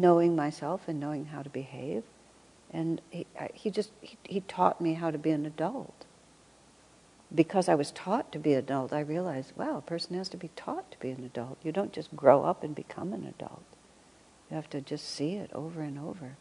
knowing myself and knowing how to behave. And he, he just, he, he taught me how to be an adult because I was taught to be an adult, I realized, wow, a person has to be taught to be an adult. You don't just grow up and become an adult. You have to just see it over and over.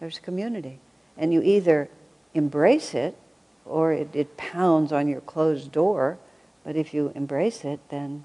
There's community. And you either embrace it or it, it pounds on your closed door. But if you embrace it, then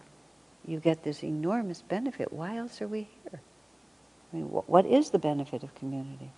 you get this enormous benefit. Why else are we? I mean, wh- what is the benefit of community?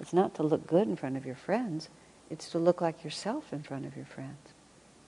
It's not to look good in front of your friends, it's to look like yourself in front of your friends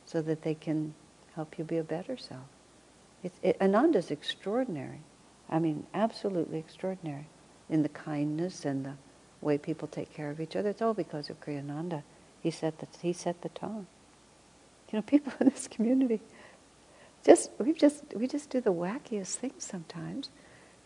so that they can help you be a better self. It, it, Ananda's extraordinary. I mean, absolutely extraordinary in the kindness and the way people take care of each other. It's all because of Kriyananda. He set the, he set the tone. You know, people in this community, just we just we just do the wackiest things sometimes,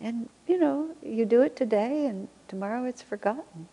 and you know, you do it today, and tomorrow it's forgotten.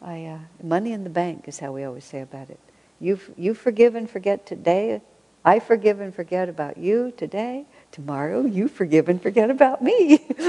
I uh, money in the bank is how we always say about it. You, you forgive and forget today. I forgive and forget about you today. Tomorrow, you forgive and forget about me. you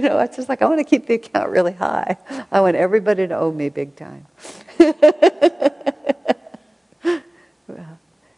know, it's just like I want to keep the account really high. I want everybody to owe me big time. well,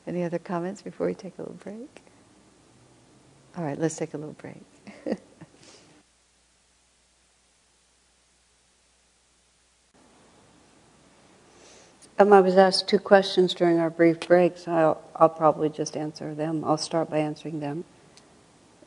any other comments before we take a little break? All right, let's take a little break. Um, I was asked two questions during our brief break, so I'll, I'll, probably just answer them. I'll start by answering them.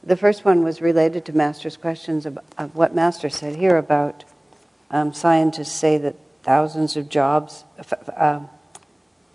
The first one was related to Master's questions of, of what Master said here about um, scientists say that thousands of jobs, uh,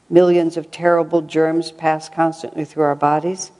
millions of terrible germs pass constantly through our bodies,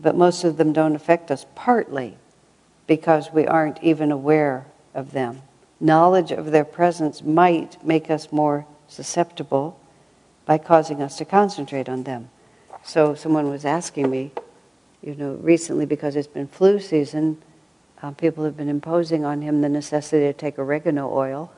but most of them don't affect us, partly because we aren't even aware of them. Knowledge of their presence might make us more susceptible by causing us to concentrate on them. So someone was asking me, you know, recently because it's been flu season, uh, people have been imposing on him the necessity to take oregano oil,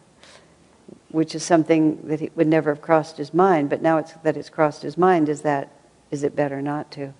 which is something that would never have crossed his mind. But now it's, that it's crossed his mind, is that is it better not to?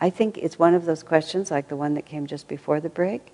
I think it's one of those questions, like the one that came just before the break.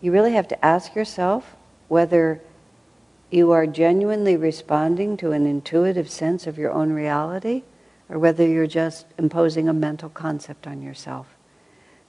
You really have to ask yourself whether you are genuinely responding to an intuitive sense of your own reality or whether you're just imposing a mental concept on yourself.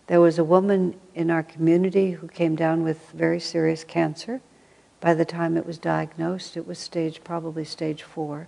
There was a woman in our community who came down with very serious cancer. By the time it was diagnosed, it was stage, probably stage four.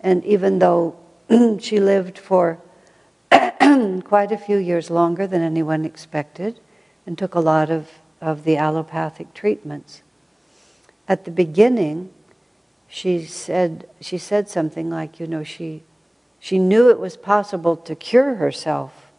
And even though she lived for quite a few years longer than anyone expected and took a lot of, of the allopathic treatments, at the beginning, she said she said something like, you know, she she knew it was possible to cure herself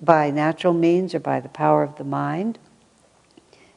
by natural means or by the power of the mind.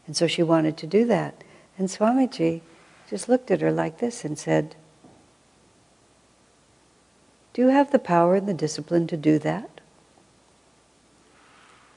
And so she wanted to do that. And Swamiji just looked at her like this and said, Do you have the power and the discipline to do that?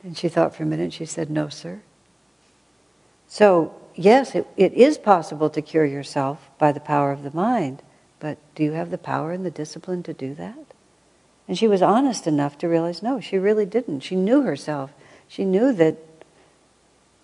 And she thought for a minute, she said, No, sir. So yes, it, it is possible to cure yourself by the power of the mind, but do you have the power and the discipline to do that? And she was honest enough to realize no, she really didn't. She knew herself. She knew that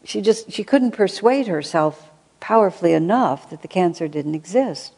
she just she couldn't persuade herself powerfully enough that the cancer didn't exist.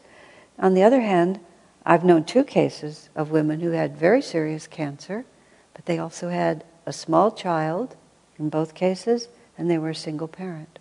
On the other hand, I've known two cases of women who had very serious cancer, but they also had a small child in both cases, and they were a single parent.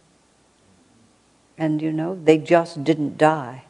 And you know, they just didn't die.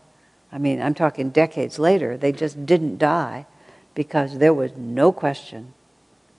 I mean, I'm talking decades later, they just didn't die because there was no question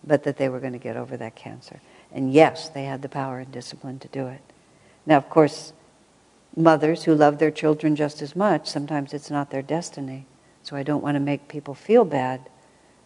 but that they were going to get over that cancer. And yes, they had the power and discipline to do it. Now, of course, mothers who love their children just as much, sometimes it's not their destiny. So I don't want to make people feel bad.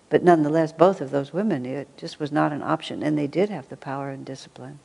But nonetheless, both of those women, it just was not an option, and they did have the power and discipline.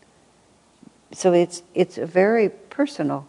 So it's, it's very personal.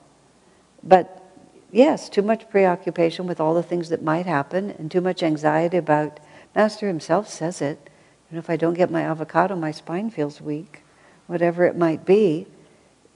But yes, too much preoccupation with all the things that might happen, and too much anxiety about. Master himself says it. And if I don't get my avocado, my spine feels weak. Whatever it might be,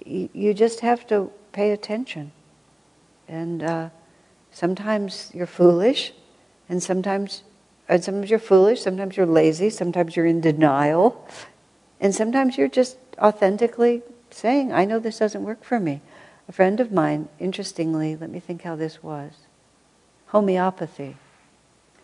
you just have to pay attention. And uh, sometimes you're foolish, and sometimes, and sometimes you're foolish, sometimes you're lazy, sometimes you're in denial, and sometimes you're just authentically saying, I know this doesn't work for me. A friend of mine, interestingly, let me think how this was homeopathy.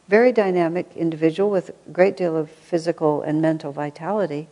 Very dynamic individual with a great deal of physical and mental vitality.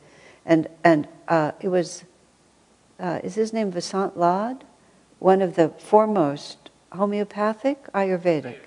And, and uh, it was, uh, is his name Vasant Lad? one of the foremost homeopathic, Ayurvedic,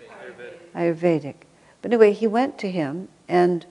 Ayurvedic. But anyway, he went to him, and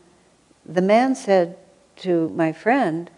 the man said to my friend,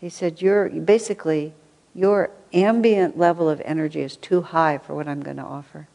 he said, "You're basically your ambient level of energy is too high for what I'm going to offer."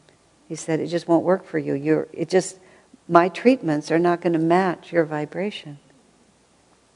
He said, "It just won't work for you. You're it just my treatments are not going to match your vibration."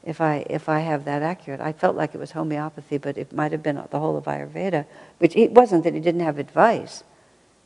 if I if I have that accurate. I felt like it was homeopathy, but it might have been the whole of Ayurveda. Which it wasn't that he didn't have advice,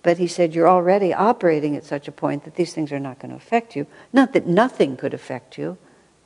but he said you're already operating at such a point that these things are not going to affect you. Not that nothing could affect you,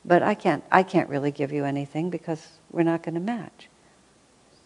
but I can't I can't really give you anything because we're not going to match.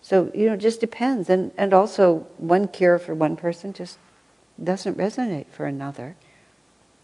So you know, it just depends, and and also one cure for one person just doesn't resonate for another.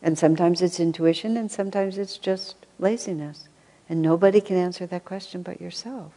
And sometimes it's intuition, and sometimes it's just laziness. And nobody can answer that question but yourself.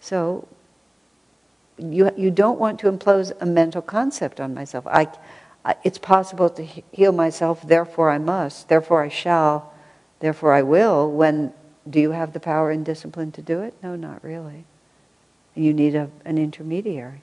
So you, you don't want to impose a mental concept on myself. I, I, it's possible to heal myself, therefore I must, therefore I shall, therefore I will. When do you have the power and discipline to do it? No, not really. You need a, an intermediary.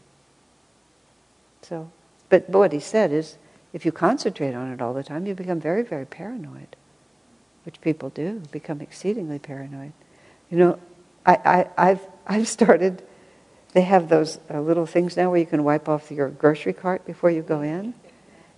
So, but what he said is, if you concentrate on it all the time, you become very, very paranoid which people do, become exceedingly paranoid. You know, I, I, have I've started, they have those uh, little things now where you can wipe off your grocery cart before you go in.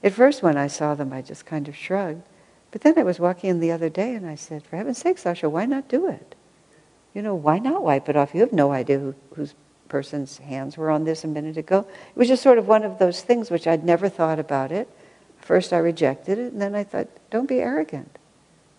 At first, when I saw them, I just kind of shrugged. But then I was walking in the other day and I said, for heaven's sake, Sasha, why not do it? You know, why not wipe it off? You have no idea who, whose person's hands were on this a minute ago. It was just sort of one of those things which I'd never thought about it. First, I rejected it, and then I thought, don't be arrogant.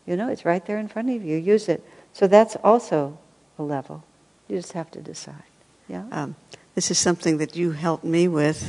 You know, it's right there in front of you. Use it. So that's also a level. You just have to decide. Yeah. Um, this is something that you helped me with,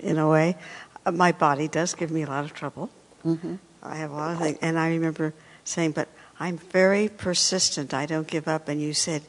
in a way. Uh, my body does give me a lot of trouble. Mm-hmm. I have a lot of things, and I remember saying, "But I'm very persistent. I don't give up." And you said,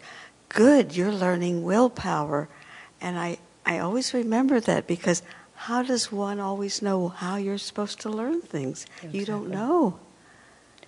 "Good, you're learning willpower," and I I always remember that because how does one always know how you're supposed to learn things? Exactly. You don't know.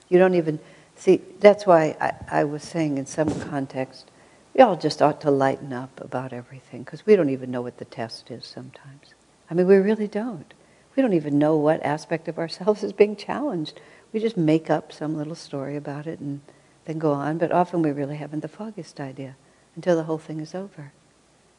You don't even see. That's why I, I was saying in some context, we all just ought to lighten up about everything because we don't even know what the test is sometimes. I mean, we really don't. We don't even know what aspect of ourselves is being challenged. We just make up some little story about it and then go on, but often we really haven't the foggiest idea until the whole thing is over.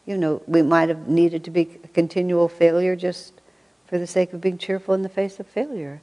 You know, we might have needed to be a continual failure just for the sake of being cheerful in the face of failure.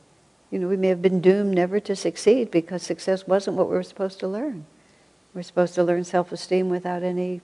You know, we may have been doomed never to succeed because success wasn't what we were supposed to learn. We're supposed to learn self-esteem without any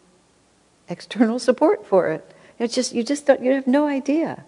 external support for it. It's just you just don't you have no idea.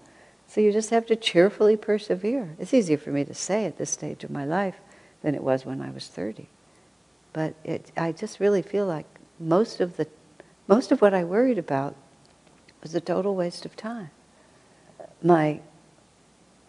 So you just have to cheerfully persevere. It's easier for me to say at this stage of my life than it was when I was 30. But it, I just really feel like most of the most of what I worried about was a total waste of time. My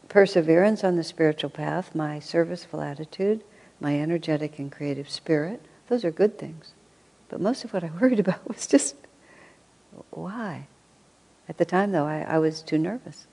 perseverance on the spiritual path, my serviceful attitude, my energetic and creative spirit, those are good things. But most of what I worried about was just Why? At the time, though, I, I was too nervous.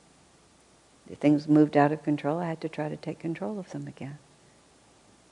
Things moved out of control. I had to try to take control of them again.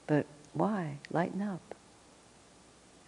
But why? Lighten up.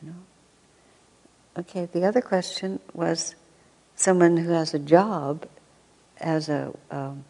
You know? Okay, the other question was someone who has a job as a um,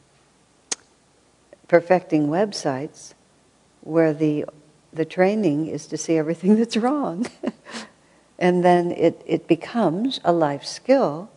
perfecting websites where the the training is to see everything that's wrong. and then it, it becomes a life skill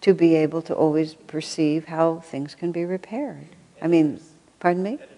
to be able to always perceive how things can be repaired. I mean, pardon me? Editors.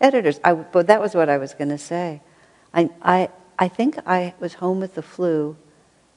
Editors. I, but that was what I was going to say. I, I, I think I was home with the flu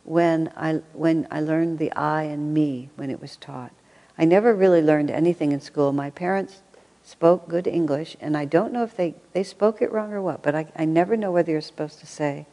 when I, when I learned the I and me when it was taught. I never really learned anything in school. My parents spoke good English, and I don't know if they, they spoke it wrong or what, but I, I never know whether you're supposed to say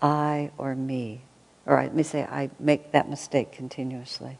I or me. Or let me say, I make that mistake continuously.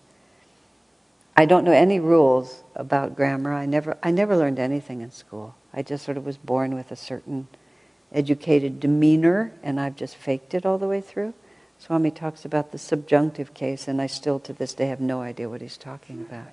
I don't know any rules about grammar. I never, I never learned anything in school. I just sort of was born with a certain educated demeanor, and I've just faked it all the way through. Swami talks about the subjunctive case, and I still to this day have no idea what he's talking about.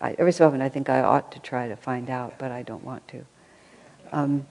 I, every so often I think I ought to try to find out, but I don't want to. Um,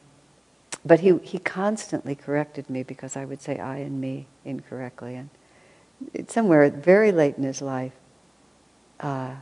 but he, he constantly corrected me because I would say I and me incorrectly. And somewhere very late in his life, uh,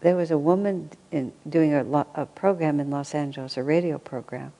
there was a woman in, doing a, lo- a program in Los Angeles, a radio program.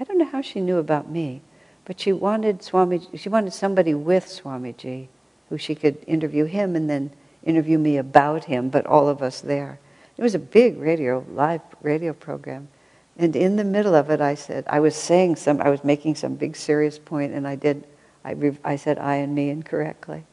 I don't know how she knew about me, but she wanted Swami. She wanted somebody with Swamiji, who she could interview him and then interview me about him, but all of us there. It was a big radio, live radio program. And in the middle of it, I said, I was saying some, I was making some big serious point, and I did, I, I said I and me incorrectly.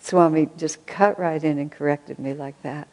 Swami just cut right in and corrected me like that.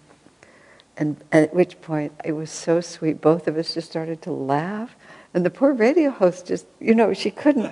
And at which point, it was so sweet. Both of us just started to laugh. And the poor radio host just, you know, she couldn't,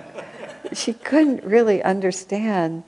she couldn't really understand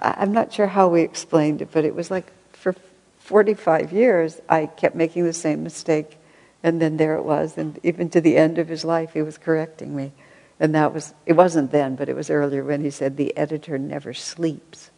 I'm not sure how we explained it, but it was like for 45 years I kept making the same mistake, and then there it was, and even to the end of his life he was correcting me. And that was, it wasn't then, but it was earlier when he said, the editor never sleeps.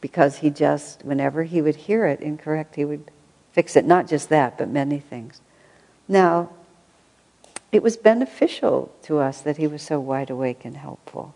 Because he just, whenever he would hear it incorrect, he would fix it. Not just that, but many things. Now, it was beneficial to us that he was so wide awake and helpful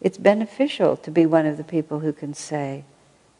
it's beneficial to be one of the people who can say,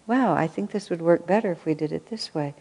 wow, I think this would work better if we did it this way.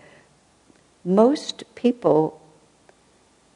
Most people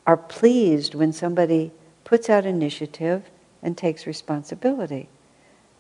are pleased when somebody puts out initiative and takes responsibility.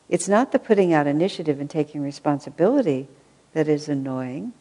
It's not the putting out initiative and taking responsibility that is annoying.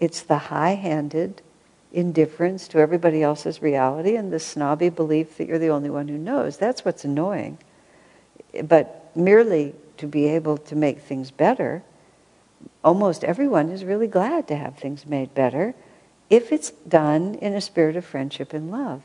It's the high handed indifference to everybody else's reality and the snobby belief that you're the only one who knows. That's what's annoying. But merely to be able to make things better, almost everyone is really glad to have things made better if it's done in a spirit of friendship and love.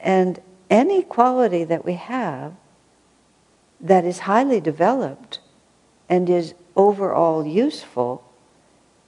And any quality that we have that is highly developed and is overall useful,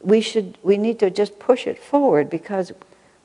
we should we need to just push it forward because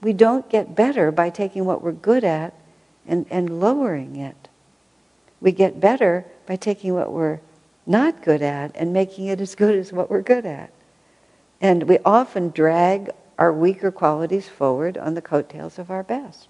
we don't get better by taking what we're good at and, and lowering it. We get better by taking what we're not good at and making it as good as what we're good at. And we often drag our weaker qualities forward on the coattails of our best.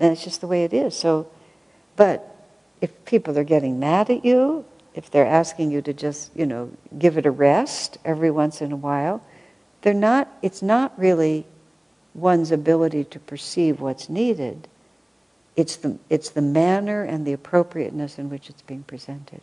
And it's just the way it is. So, but if people are getting mad at you, if they're asking you to just, you know, give it a rest every once in a while, they're not, it's not really one's ability to perceive what's needed. It's the, it's the manner and the appropriateness in which it's being presented.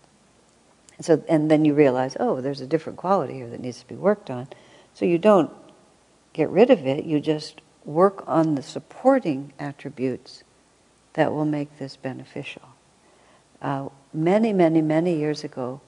And, so, and then you realize, oh, there's a different quality here that needs to be worked on. So you don't get rid of it, you just work on the supporting attributes that will make this beneficial. Uh, many, many, many years ago,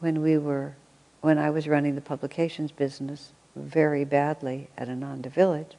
when we were, when I was running the publications business very badly at Ananda Village,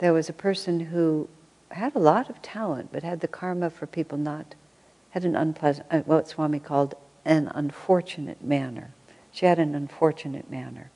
there was a person who had a lot of talent, but had the karma for people not, had an unpleasant, uh, what Swami called an unfortunate manner. She had an unfortunate manner.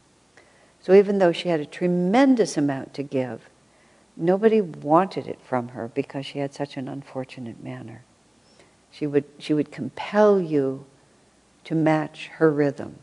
So even though she had a tremendous amount to give, nobody wanted it from her because she had such an unfortunate manner. She would, she would compel you to match her rhythm.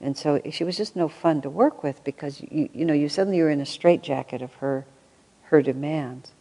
And so she was just no fun to work with because you, you know you suddenly you're in a straitjacket of her her demands.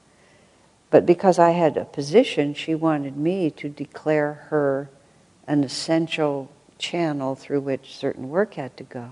But because I had a position, she wanted me to declare her an essential channel through which certain work had to go.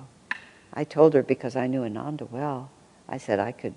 I told her because I knew Ananda well, I said I could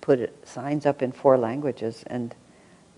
put signs up in four languages and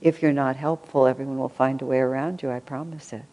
if you're not helpful, everyone will find a way around you, I promise it.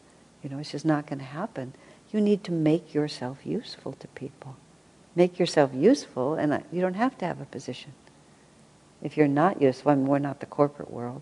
You know, it's just not going to happen. You need to make yourself useful to people. Make yourself useful, and you don't have to have a position. If you're not useful, I mean, we're not the corporate world.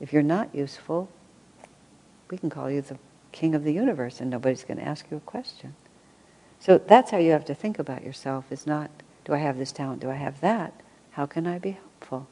If you're not useful, we can call you the king of the universe, and nobody's going to ask you a question. So that's how you have to think about yourself. Is not, do I have this talent? Do I have that? How can I be helpful?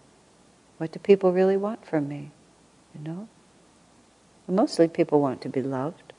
What do people really want from me? You know? Mostly people want to be loved.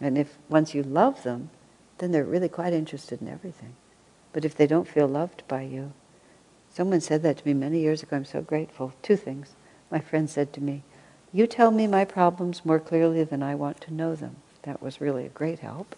And if once you love them, then they're really quite interested in everything. But if they don't feel loved by you, someone said that to me many years ago, I'm so grateful. Two things. My friend said to me, You tell me my problems more clearly than I want to know them. That was really a great help.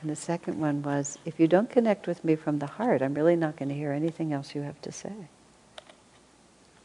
And the second one was, If you don't connect with me from the heart, I'm really not going to hear anything else you have to say.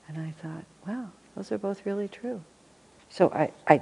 And I thought, wow, those are both really true. So I, I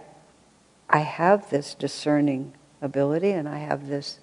I have this discerning ability and I have this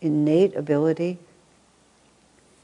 innate ability.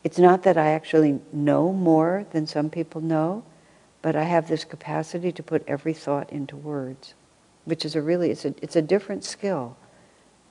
It's not that I actually know more than some people know, but I have this capacity to put every thought into words, which is a really, it's a, it's a different skill.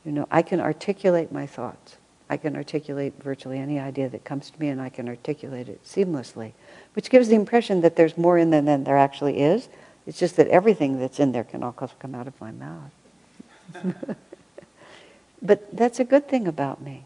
You know, I can articulate my thoughts. I can articulate virtually any idea that comes to me and I can articulate it seamlessly, which gives the impression that there's more in them than there actually is, it's just that everything that's in there can all come out of my mouth. but that's a good thing about me.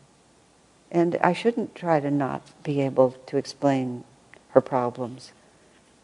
And I shouldn't try to not be able to explain her problems.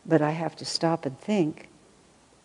But I have to stop and think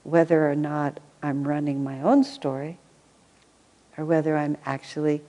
whether or not I'm running my own story or whether I'm actually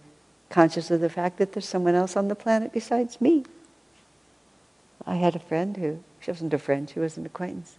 conscious of the fact that there's someone else on the planet besides me. I had a friend who, she wasn't a friend, she was an acquaintance,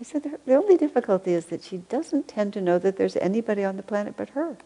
I said, the only difficulty is that she doesn't tend to know that there's anybody on the planet but her.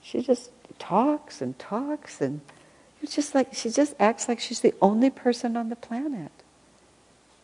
She just talks and talks and it's just like, she just acts like she's the only person on the planet.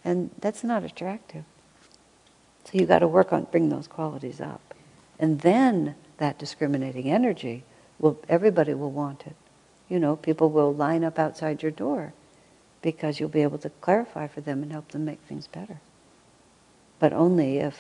And that's not attractive. So you got to work on bring those qualities up. And then that discriminating energy will everybody will want it. You know, people will line up outside your door because you'll be able to clarify for them and help them make things better but only if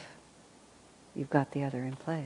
you've got the other in place.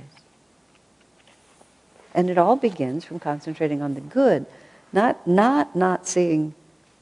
And it all begins from concentrating on the good, not not not seeing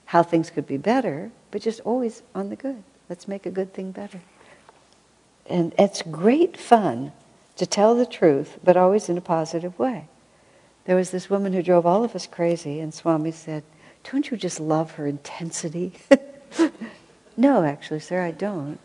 how things could be better, but just always on the good. Let's make a good thing better. And it's great fun to tell the truth, but always in a positive way. There was this woman who drove all of us crazy, and Swami said, Don't you just love her intensity? no, actually, sir, I don't.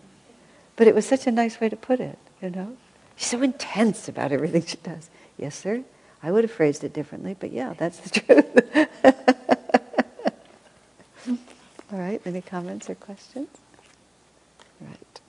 But it was such a nice way to put it, you know? She's so intense about everything she does. Yes, sir. I would have phrased it differently, but yeah, that's the truth. All right, any comments or questions? Right.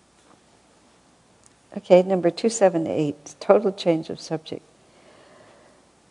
Okay, number 278, total change of subject.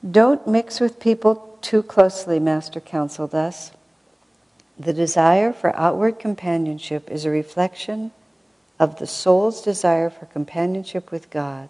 Don't mix with people too closely, Master counseled us. The desire for outward companionship is a reflection of the soul's desire for companionship with God.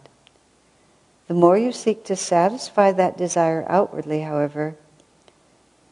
The more you seek to satisfy that desire outwardly, however,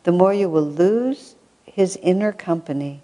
the more you will lose his inner company,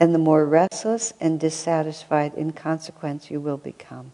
and the more restless and dissatisfied in consequence you will become.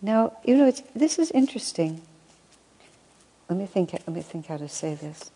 Now, you know, this is interesting. Let me think. Let me think how to say this.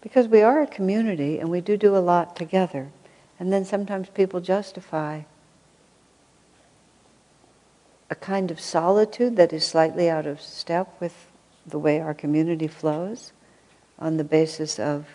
Because we are a community and we do do a lot together. And then sometimes people justify a kind of solitude that is slightly out of step with the way our community flows on the basis of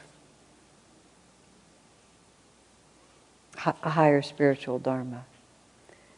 a higher spiritual dharma.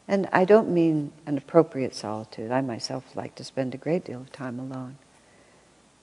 And I don't mean an appropriate solitude. I myself like to spend a great deal of time alone.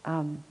Um,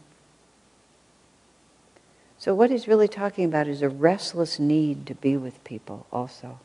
so, what he's really talking about is a restless need to be with people also.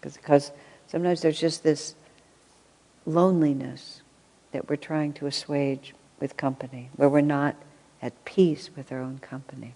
Because sometimes there's just this loneliness that we're trying to assuage with company, where we're not at peace with our own company.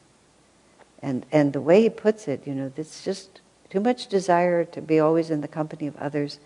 And, and the way he puts it, you know, it's just too much desire to be always in the company of others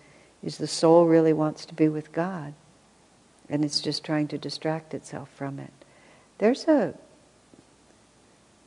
is the soul really wants to be with God. And it's just trying to distract itself from it. There's a,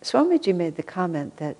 Swamiji made the comment that,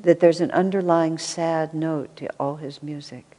that there's an underlying sad note to all his music.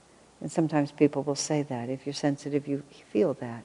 And sometimes people will say that. If you're sensitive, you feel that.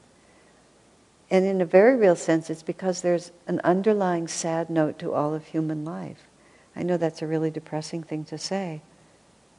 And in a very real sense, it's because there's an underlying sad note to all of human life. I know that's a really depressing thing to say,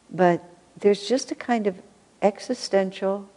but there's just a kind of existential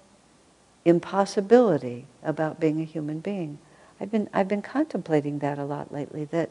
impossibility about being a human being. I've been, I've been contemplating that a lot lately, that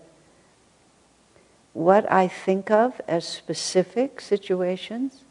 what I think of as specific situations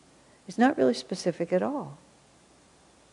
is not really specific at all.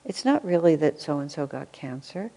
It's not really that so and so got cancer.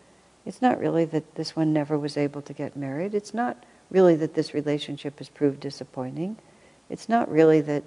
It's not really that this one never was able to get married. It's not really that this relationship has proved disappointing. It's not really that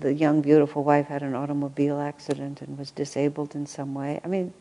the young, beautiful wife had an automobile accident and was disabled in some way. I mean,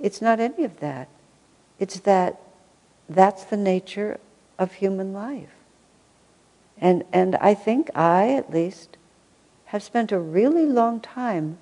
it's not any of that. It's that that's the nature of human life. And, and I think I, at least, have spent a really long time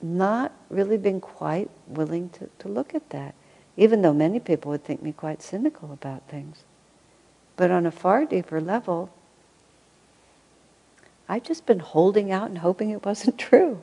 not really been quite willing to, to look at that, even though many people would think me quite cynical about things. But on a far deeper level, I've just been holding out and hoping it wasn't true.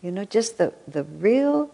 You know, just the, the real,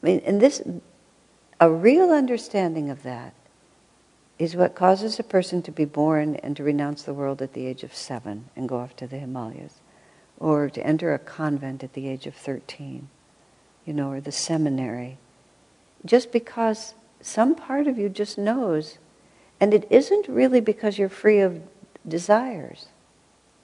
I mean, and this, a real understanding of that is what causes a person to be born and to renounce the world at the age of seven and go off to the Himalayas or to enter a convent at the age of 13, you know, or the seminary. Just because some part of you just knows, and it isn't really because you're free of desires.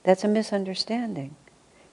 That's a misunderstanding.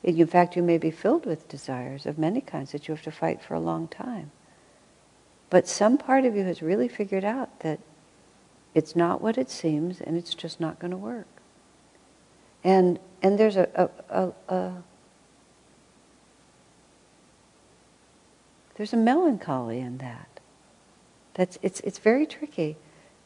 In fact, you may be filled with desires of many kinds that you have to fight for a long time. But some part of you has really figured out that it's not what it seems and it's just not going to work. And and there's a, a, a, a there's a melancholy in that. That's it's it's very tricky.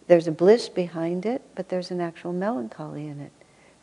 There's a bliss behind it, but there's an actual melancholy in it.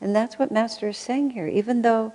And that's what Master is saying here. Even though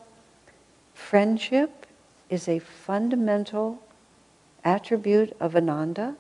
friendship is a fundamental attribute of Ananda,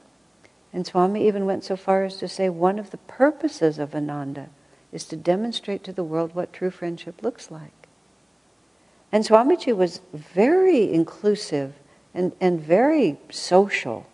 and Swami even went so far as to say one of the purposes of Ananda is to demonstrate to the world what true friendship looks like. And Swamiji was very inclusive and, and very social,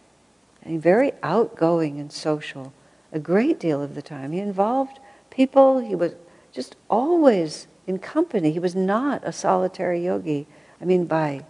and very outgoing and social a great deal of the time. He involved people, he was just always in company. He was not a solitary yogi. I mean, by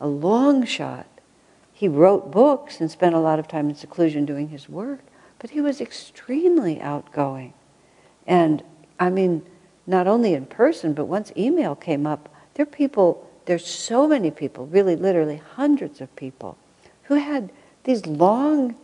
a long shot. He wrote books and spent a lot of time in seclusion doing his work, but he was extremely outgoing. And I mean, not only in person, but once email came up, there are people, there's so many people, really literally hundreds of people, who had these long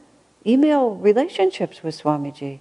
email relationships with Swamiji. I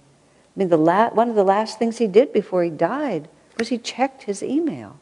mean, the la- one of the last things he did before he died was he checked his email.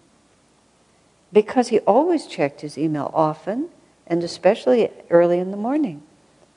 Because he always checked his email often, and especially early in the morning.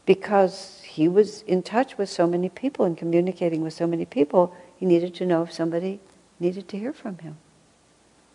Because he was in touch with so many people and communicating with so many people, he needed to know if somebody needed to hear from him.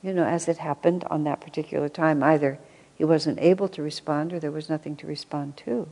You know, as it happened on that particular time, either he wasn't able to respond or there was nothing to respond to.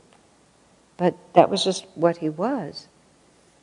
But that was just what he was.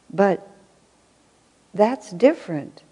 But that's different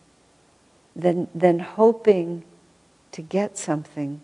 than, than hoping to get something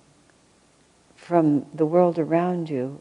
from the world around you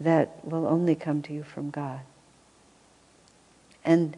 that will only come to you from God. And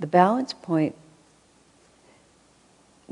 the balance point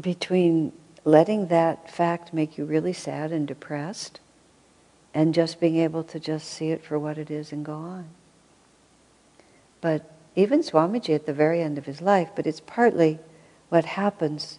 between letting that fact make you really sad and depressed and just being able to just see it for what it is and go on. But even Swamiji at the very end of his life, but it's partly what happens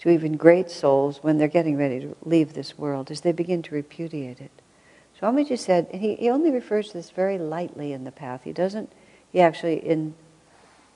to even great souls when they're getting ready to leave this world, is they begin to repudiate it. Swamiji said, and he, he only refers to this very lightly in the path. He doesn't, he actually, in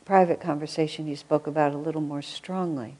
private conversation, he spoke about a little more strongly.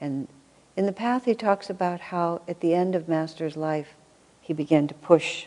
And in the path, he talks about how at the end of Master's life, he began to push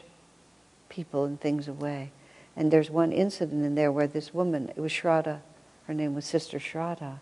people and things away. And there's one incident in there where this woman, it was Shraddha, her name was Sister Shraddha,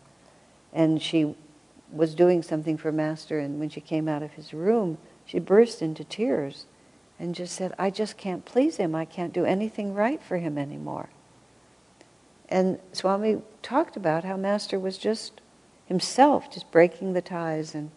and she was doing something for Master, and when she came out of his room, she burst into tears and just said, I just can't please him. I can't do anything right for him anymore. And Swami talked about how Master was just himself, just breaking the ties and,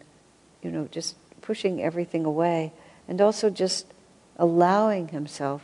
you know, just pushing everything away, and also just allowing himself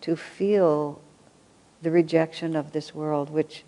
to feel the rejection of this world, which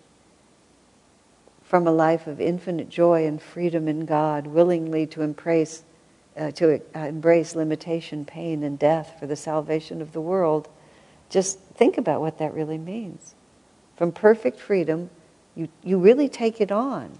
from a life of infinite joy and freedom in God, willingly to embrace, uh, to uh, embrace limitation, pain, and death for the salvation of the world. Just think about what that really means. From perfect freedom, you, you really take it on.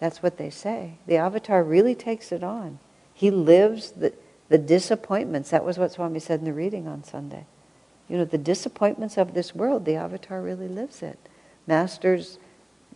That's what they say. The avatar really takes it on. He lives the, the disappointments. That was what Swami said in the reading on Sunday. You know, the disappointments of this world, the avatar really lives it. Master's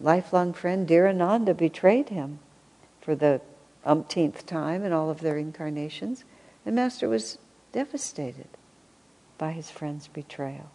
lifelong friend Dhirananda betrayed him for the umpteenth time in all of their incarnations, and Master was devastated by his friend's betrayal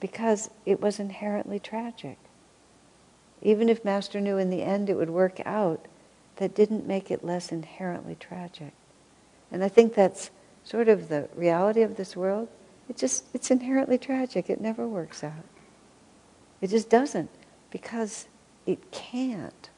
because it was inherently tragic. Even if Master knew in the end it would work out, that didn't make it less inherently tragic. And I think that's sort of the reality of this world. It just, it's inherently tragic. It never works out. It just doesn't because it can't.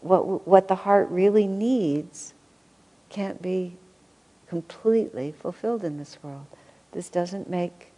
What, what the heart really needs can't be completely fulfilled in this world. This doesn't make,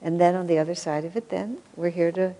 and then on the other side of it, then we're here to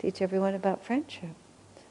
teach everyone about friendship.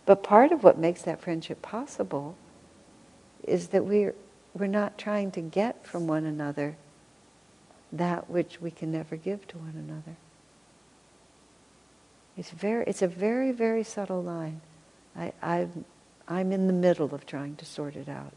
But part of what makes that friendship possible is that we're, we're not trying to get from one another that which we can never give to one another. It's, very, it's a very, very subtle line. I, I'm, I'm in the middle of trying to sort it out.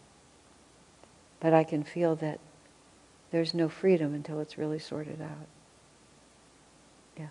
But I can feel that there's no freedom until it's really sorted out. Yeah.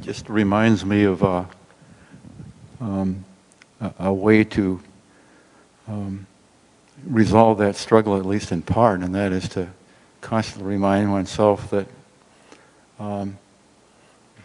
Just reminds me of uh, um, a, a, way to um, resolve that struggle, at least in part, and that is to constantly remind oneself that um,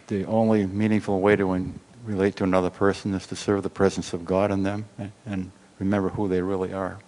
the only meaningful way to relate to another person is to serve the presence of God in them and, and remember who they really are.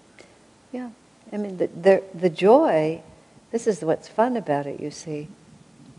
Yeah, I mean, the, the, the joy, this is what's fun about it, you see.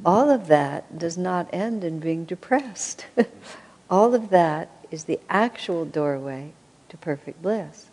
All of that does not end in being depressed. All of that is the actual doorway to perfect bliss.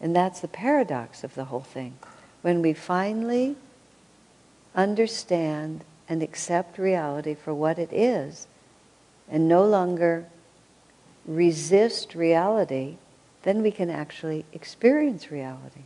And that's the paradox of the whole thing. When we finally understand and accept reality for what it is and no longer resist reality, then we can actually experience reality.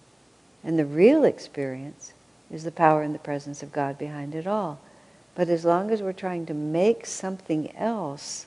And the real experience is the power and the presence of God behind it all. But as long as we're trying to make something else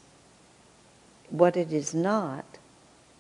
what it is not,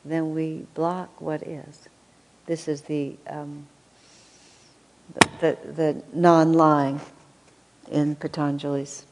then we block what is. This is the um, the, the, the non-lying in Patanjali's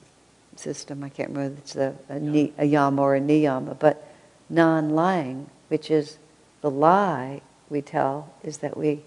system. I can't remember if it's a, a, ni, a yama or a niyama, but non-lying, which is the lie we tell, is that we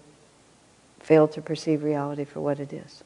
fail to perceive reality for what it is.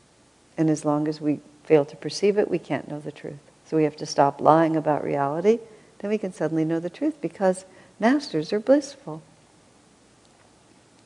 And as long as we fail to perceive it, we can't know the truth. So we have to stop lying about reality, then we can suddenly know the truth because masters are blissful.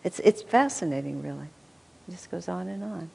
It's, it's fascinating, really. It just goes on and on.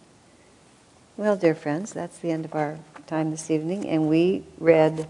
Well, dear friends, that's the end of our time this evening, and we read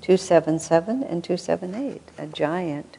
277 and 278, a giant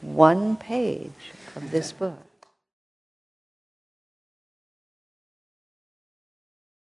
one page of this book.